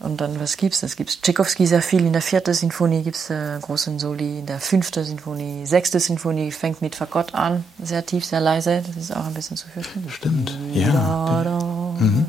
Und dann, was gibt's? Es gibt Tchaikovsky sehr viel. In der vierten Sinfonie gibt's äh, großen Soli. In der fünften Sinfonie, sechste Sinfonie fängt mit Fagott an. Sehr tief, sehr leise. Das ist auch ein bisschen zu fürchten. Stimmt, ja. Da, da, mhm.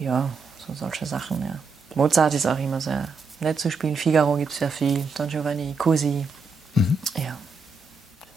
Ja, so solche Sachen, ja. Mozart ist auch immer sehr nett zu spielen. Figaro gibt es sehr viel. Don Giovanni, Cosi. Mhm. Ja.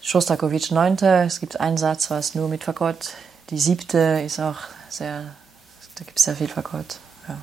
Schostakowitsch 9. Es gibt einen Satz, was nur mit Fagott. Die siebte ist auch sehr, da gibt es sehr viel Fagott. Ja.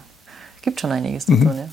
Gibt schon einiges mhm. davon, ja.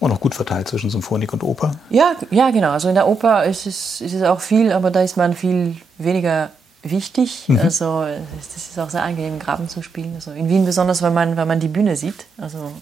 Und auch gut verteilt zwischen Symphonik und Oper. Ja, ja, genau. Also in der Oper ist es, ist es auch viel, aber da ist man viel weniger wichtig. Mhm. Also das ist auch sehr angenehm, Graben zu spielen. Also in Wien besonders, weil man, weil man die Bühne sieht. Also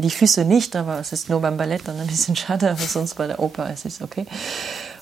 die Füße nicht, aber es ist nur beim Ballett dann ein bisschen schade, aber sonst bei der Oper ist es okay.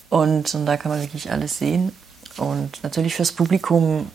Und, und da kann man wirklich alles sehen. Und natürlich fürs Publikum,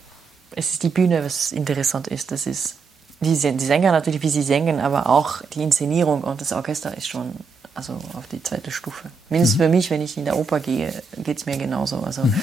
es ist die Bühne, was interessant ist. Das ist die, die Sänger natürlich, wie sie singen, aber auch die Inszenierung und das Orchester ist schon also auf die zweite Stufe. Mindestens mhm. für mich, wenn ich in der Oper gehe, geht es mir genauso. Also mhm.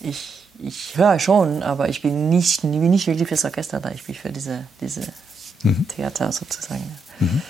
ich, ich höre schon, aber ich bin nicht, bin nicht wirklich fürs Orchester da, ich bin für diese, diese mhm. Theater sozusagen. Mhm.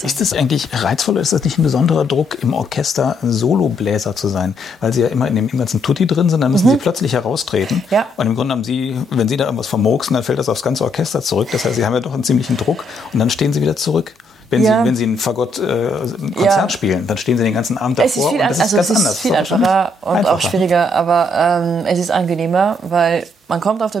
Ist es eigentlich reizvoll oder ist das nicht ein besonderer Druck, im Orchester Solobläser zu sein? Weil Sie ja immer in dem ganzen Tutti drin sind, dann müssen mhm. Sie plötzlich heraustreten. Ja. Und im Grunde haben Sie, wenn Sie da irgendwas vermurksen, dann fällt das aufs ganze Orchester zurück. Das heißt, Sie haben ja doch einen ziemlichen Druck und dann stehen Sie wieder zurück. Wenn, ja. Sie, wenn Sie ein Fagott-Konzert äh, ja. spielen, dann stehen Sie den ganzen Abend davor. Es ist viel, und das also ist ganz es ist anders. viel einfacher und einfacher. auch schwieriger, aber ähm, es ist angenehmer, weil man kommt auf der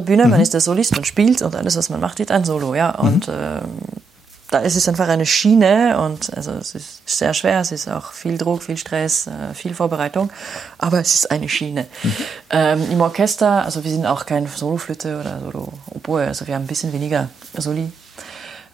Bühne, mhm. man ist der Solist, man spielt und alles, was man macht, ist ein Solo. Ja? Und mhm. ähm, da ist es einfach eine Schiene und also es ist sehr schwer, es ist auch viel Druck, viel Stress, äh, viel Vorbereitung, aber es ist eine Schiene. Mhm. Ähm, Im Orchester, also wir sind auch kein Soloflöte oder Solo-Oboe, also wir haben ein bisschen weniger Soli.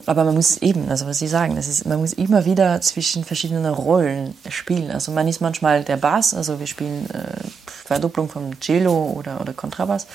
Aber man muss eben, also was Sie sagen, das ist, man muss immer wieder zwischen verschiedenen Rollen spielen. Also man ist manchmal der Bass, also wir spielen äh, Verdopplung vom Cello oder, oder Kontrabass.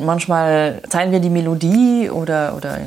Manchmal teilen wir die Melodie oder, oder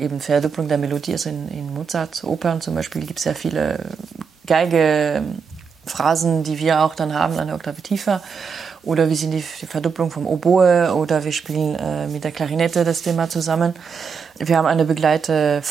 eben Verdopplung der Melodie. Also in, in Mozart-Opern zum Beispiel gibt es sehr viele Geige-Phrasen, die wir auch dann haben, eine Oktave tiefer. Oder wir sind die, Verdopplung vom Oboe oder wir spielen äh, mit der Klarinette das Thema zusammen. Wir haben eine begleitete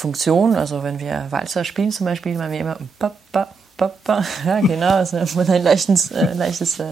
also wenn wir Walzer spielen zum Beispiel, machen wir immer pa, pa, pa, pa. Ja, genau, also um ein leichtes, äh, leichtes äh,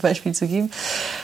Beispiel zu geben.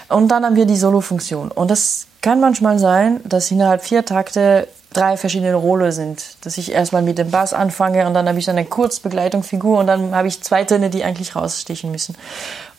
Und dann haben wir die Solo-Funktion. Und das kann manchmal sein, dass innerhalb vier Takte drei verschiedene Rollen sind. Dass ich erstmal mit dem Bass anfange und dann habe ich eine Kurzbegleitungsfigur und dann habe ich zwei Töne, die eigentlich rausstechen müssen.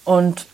Und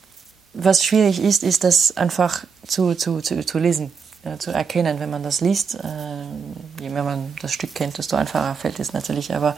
was schwierig ist, ist das einfach zu, zu, zu, zu lesen, ja, zu erkennen, wenn man das liest. Äh, je mehr man das Stück kennt, desto einfacher fällt es natürlich. Aber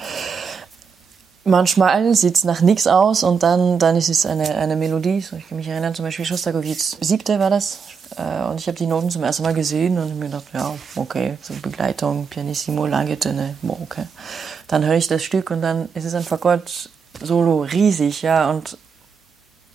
manchmal sieht es nach nichts aus und dann, dann ist es eine, eine Melodie. So, ich kann mich erinnern, zum Beispiel Schostakowitz siebte war das. Äh, und ich habe die Noten zum ersten Mal gesehen und mir gedacht, ja, okay, so Begleitung, Pianissimo, lange Töne, okay. Dann höre ich das Stück und dann ist es ein Fagott Solo riesig, ja, und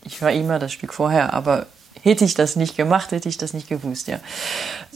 ich war immer das Stück vorher, aber hätte ich das nicht gemacht, hätte ich das nicht gewusst, ja.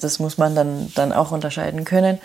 Das muss man dann, dann auch unterscheiden können.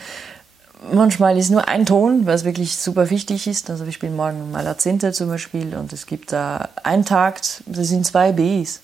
Manchmal ist nur ein Ton, was wirklich super wichtig ist. Also wir spielen morgen Malazente zum Beispiel und es gibt da einen Takt, das sind zwei Bs.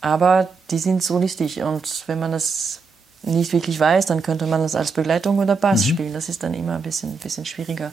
Aber die sind so listig und wenn man das nicht wirklich weiß, dann könnte man das als Begleitung oder Bass mhm. spielen. Das ist dann immer ein bisschen, bisschen schwieriger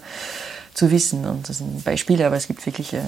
zu wissen. Und das sind Beispiele, aber es gibt wirkliche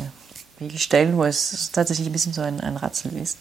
wirklich Stellen, wo es tatsächlich ein bisschen so ein, ein Ratzel ist.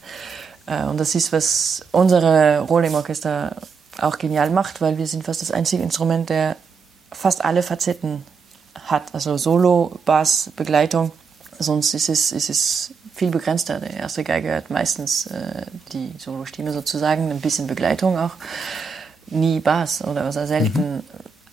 Äh, und das ist, was unsere Rolle im Orchester auch genial macht, weil wir sind fast das einzige Instrument, der fast alle Facetten hat. Also Solo, Bass, Begleitung. Sonst ist es, ist es viel begrenzter. Der erste Geiger hat meistens äh, die Solo-Stimme sozusagen, ein bisschen Begleitung auch. Nie Bass oder also selten. Mhm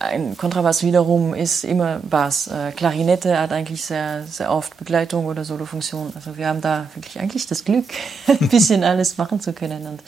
ein Kontrabass wiederum ist immer Bass. Äh, Klarinette hat eigentlich sehr, sehr oft Begleitung oder Solofunktion. Also wir haben da wirklich eigentlich das Glück, ein bisschen alles machen zu können. Und,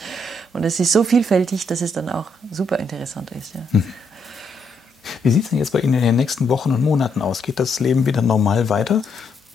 und es ist so vielfältig, dass es dann auch super interessant ist. Ja. Hm. Wie sieht es denn jetzt bei Ihnen in den nächsten Wochen und Monaten aus? Geht das Leben wieder normal weiter?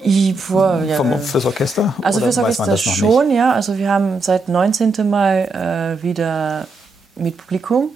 Ich, boah, ja. Vom, fürs Orchester? Also fürs Orchester schon, nicht? ja. Also wir haben seit 19. Mal äh, wieder mit Publikum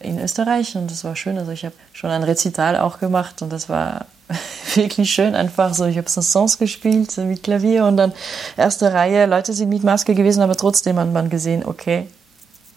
in Österreich und das war schön. Also ich habe schon ein Rezital auch gemacht und das war wirklich schön. Einfach so, ich habe Songs gespielt mit Klavier und dann erste Reihe. Leute sind mit Maske gewesen, aber trotzdem hat man gesehen, okay,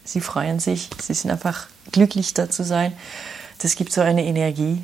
sie freuen sich, sie sind einfach glücklich da zu sein. Das gibt so eine Energie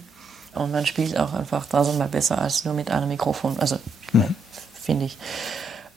und man spielt auch einfach tausendmal besser als nur mit einem Mikrofon. Also mhm. finde ich.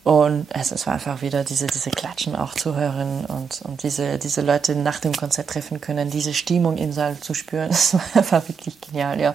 Und es, es war einfach wieder diese, diese Klatschen auch zu hören und, und diese, diese Leute nach dem Konzert treffen können, diese Stimmung im Saal zu spüren. Das war einfach wirklich genial, ja.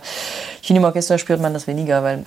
Ich finde, im Orchester spürt man das weniger, weil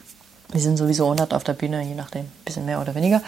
wir sind sowieso 100 auf der Bühne, je nachdem, ein bisschen mehr oder weniger.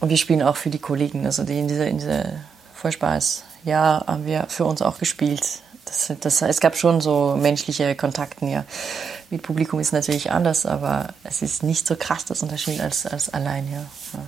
Und wir spielen auch für die Kollegen, also die in dieser, in dieser Vollspaß-Jahr haben wir für uns auch gespielt. Das, das, es gab schon so menschliche Kontakte, ja. Mit Publikum ist natürlich anders, aber es ist nicht so krass das Unterschied als, als allein, ja. ja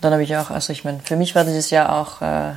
dann habe ich auch, also ich meine, für mich war dieses Jahr auch, äh,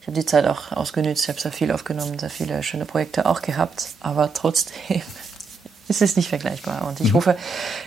ich habe die Zeit auch ausgenutzt, ich habe sehr viel aufgenommen, sehr viele schöne Projekte auch gehabt, aber trotzdem ist es nicht vergleichbar. Und ich mhm. hoffe,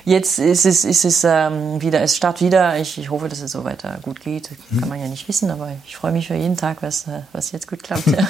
jetzt ist es, ist es ähm, wieder, es startet wieder. Ich, ich hoffe, dass es so weiter gut geht. Mhm. Kann man ja nicht wissen, aber ich freue mich für jeden Tag, was, äh, was jetzt gut klappt. Ja.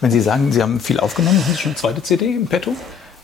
Wenn Sie sagen, Sie haben viel aufgenommen, haben Sie schon eine zweite CD im Petto?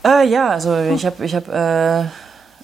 Äh, ja, also ich habe ich hab, äh,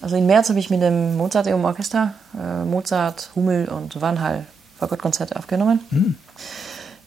also im März habe ich mit dem Mozart im Orchester äh, Mozart, Hummel und Wanhall Fagottkonzerte aufgenommen. Mhm.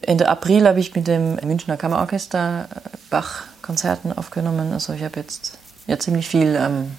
Ende April habe ich mit dem Münchner Kammerorchester äh, Bach-Konzerten aufgenommen. Also ich habe jetzt ja ziemlich viel ähm,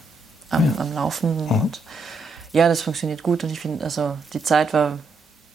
am, ja. am, Laufen mhm. und ja, das funktioniert gut und ich finde, also die Zeit war,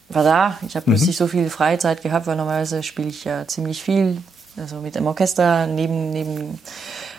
war da. Ich habe mhm. plötzlich so viel Freizeit gehabt, weil normalerweise spiele ich ja ziemlich viel, also mit dem Orchester neben, neben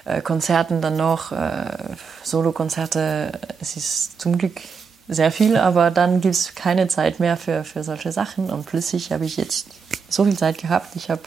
äh, Konzerten dann noch, äh, Solokonzerte. Es ist zum Glück sehr viel, aber dann gibt es keine Zeit mehr für, für solche Sachen. Und plötzlich habe ich jetzt so viel Zeit gehabt. Ich habe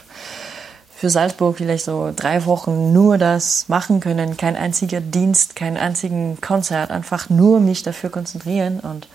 für Salzburg vielleicht so drei Wochen nur das machen können. Kein einziger Dienst, kein einzigen Konzert. Einfach nur mich dafür konzentrieren. Und,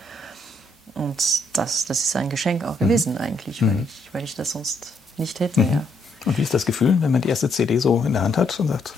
und das, das ist ein Geschenk auch mhm. gewesen eigentlich, weil, mhm. ich, weil ich das sonst nicht hätte. Mhm. Ja. Und wie ist das Gefühl, wenn man die erste CD so in der Hand hat und sagt,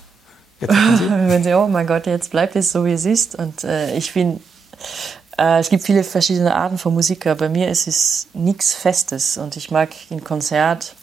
Jetzt Sie. Wenn Sie, oh mein Gott, jetzt bleibt es so, wie es ist. Und äh, ich bin, Äh, es gibt viele verschiedene Arten von Musik, aber bei mir ist es nichts Festes und ich mag in Konzert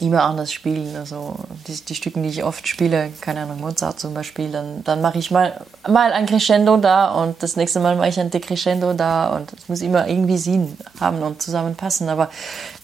immer anders spielen. Also die, die Stücke, die ich oft spiele, keine Ahnung, Mozart zum Beispiel, dann, dann mache ich mal, mal ein Crescendo da und das nächste Mal mache ich ein Decrescendo da und es muss immer irgendwie Sinn haben und zusammenpassen. Aber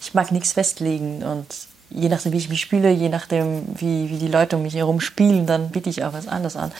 ich mag nichts festlegen und je nachdem, wie ich mich spiele, je nachdem, wie, wie die Leute um mich herum spielen, dann biete ich auch was anderes an.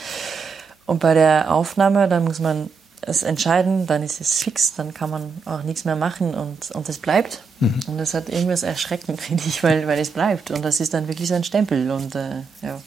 Und bei der Aufnahme, dann muss man es entscheiden, dann ist es fix, dann kann man auch nichts mehr machen und, und es bleibt. Mhm. Und das hat irgendwas erschreckend, finde ich, weil, weil es bleibt. Und das ist dann wirklich so ein Stempel. Und, äh, ja.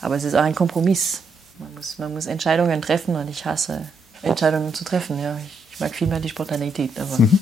Aber es ist auch ein Kompromiss. Man muss, man muss Entscheidungen treffen und ich hasse Entscheidungen zu treffen. Ja. Ich mag viel mehr die Spontanität. Aber mhm.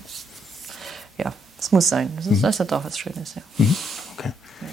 ja, es muss sein. Das, ist, das hat auch was Schönes. Ja. Mhm.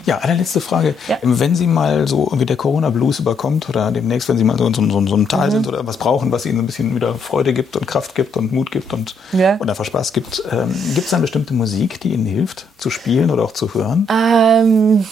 Ja, allerletzte Frage. Ja. Wenn Sie mal so irgendwie der Corona-Blues überkommt oder demnächst, wenn Sie mal so in so, so, so einem Tal mhm. sind oder was brauchen, was Ihnen ein bisschen wieder Freude gibt und Kraft gibt und Mut gibt und, ja. und einfach Spaß gibt, ähm, gibt es dann bestimmte Musik, die Ihnen hilft, zu spielen oder auch zu hören? Ähm,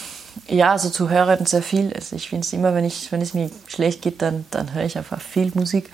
ja, also zu hören sehr viel. Also ich finde es immer, wenn, ich, wenn es mir schlecht geht, dann, dann höre ich einfach viel Musik.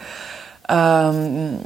Ähm,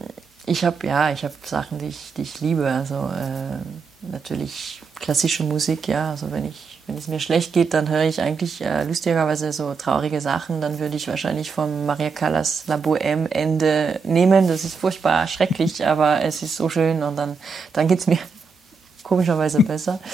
ich habe ja, ich habe Sachen, die ich, die ich liebe. Also äh, natürlich klassische Musik, ja. Also wenn ich wenn es mir schlecht geht, dann höre ich eigentlich äh, lustigerweise so traurige Sachen. Dann würde ich wahrscheinlich vom Maria Callas La Bohème Ende nehmen. Das ist furchtbar schrecklich, aber es ist so schön und dann, dann geht es mir komischerweise besser.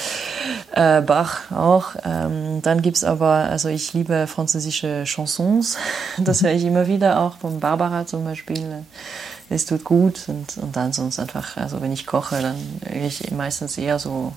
Äh, Bach auch. Ähm, dann gibt es aber, also ich liebe französische Chansons. Das höre ich immer wieder, auch von Barbara zum Beispiel. Es tut gut und, und dann sonst einfach, also wenn ich koche, dann höre ich meistens eher so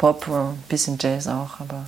Pop, ein bisschen Jazz auch. Aber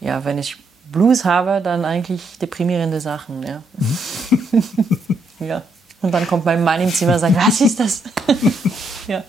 ja, wenn ich Blues habe, dann eigentlich deprimierende Sachen. Ja. Mhm. ja. Und dann kommt mein Mann im Zimmer und sagt, was ist das? ja.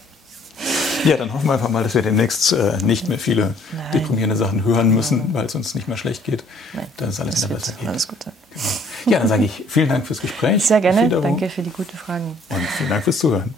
Ja, dann hoffen wir einfach mal, dass wir demnächst äh, nicht mehr viele Nein. deprimierende Sachen hören müssen, weil es uns nicht mehr schlecht geht. Nein. Dass es alles wieder besser geht. Alles Gute. Genau. Ja, dann sage ich vielen Dank fürs Gespräch. Sehr gerne. Danke für die guten Fragen. Und vielen Dank fürs Zuhören.